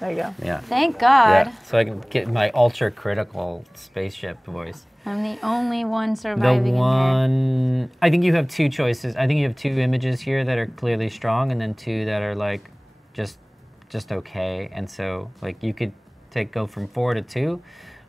There you go. Yeah. Thank God, Yeah. So I can get my ultra critical spaceship voice. I'm the only one The surviving in here. one, I think you have two choices. I think you have two images here that are clearly strong, and then two that are like just just okay. And so like you could take go from four to two,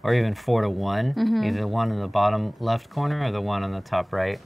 or even four to one. Mm-hmm. Either the one in the bottom left corner or the one on the top right.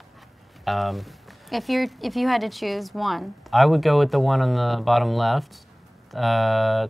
Um, If you're if you had to choose one, I would go with the one on the bottom left. Uh,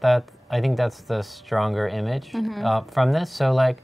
that I think that's the stronger image Mm-hmm. uh, from this. So like,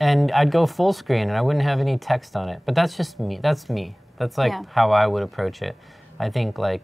and I'd go full screen, and I wouldn't have any text on it. But that's just me. That's me. That's like Yeah. how I would approach it. I think like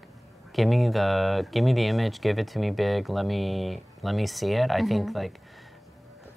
give me the give me the image, give it to me big, let me let me see it. I Mm-hmm. think like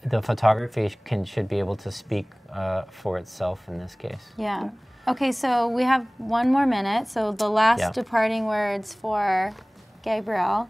the photography can should be able to speak uh, for itself in this case. Yeah. Okay, so we have one more minute. So the last Yeah. departing words for Gabriel.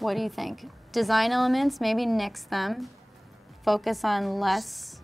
What do you think? Design elements, maybe nix them. Focus on less.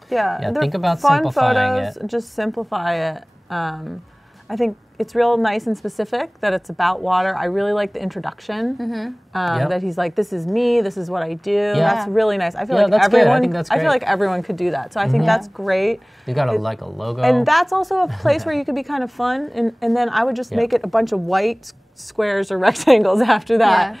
Yeah, Yeah, think about fun simplifying photos. Just simplify it. Um, I think it's real nice and specific that it's about water. I really like the introduction. Mm-hmm. Um, Yep. That he's like, "This is me. This is what I do." That's really nice. I feel Yeah, like that's good. I everyone. think that's I feel like everyone could do that. So I think Yeah. that's great. You got a like a logo. And that's also a place where you could be kind of fun. And, and then I would just Yeah. make it a bunch of white squares or rectangles after that. Yeah.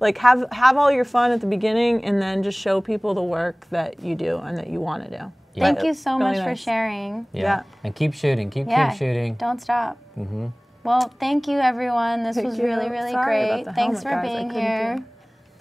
Like have have all your fun at the beginning, and then just show people the work that you do and that you want to do. Yeah. Thank you so Really much for sharing. yeah. yeah. And keep shooting. Keep Yeah. keep shooting. Don't stop. hmm Well, thank you, everyone. This Thank was you. really, really Sorry about great. the Thanks for guys. Being here. do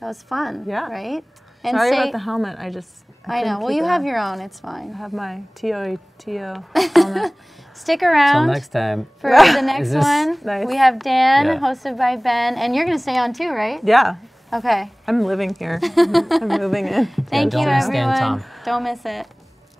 That was fun. Yeah. Right? And Sorry say, about the helmet. I just I know. Well, you it have on. your own. It's fine. I have my TO TO helmet. Stick around. Until next time. for the next this- one. Nice. We have Dan, Yeah. hosted by Ben, and you're going to stay on too, right? yeah, Okay. I'm living here. I'm moving in. Thank don't you, everyone. Tom. Don't miss it.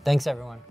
Thanks everyone.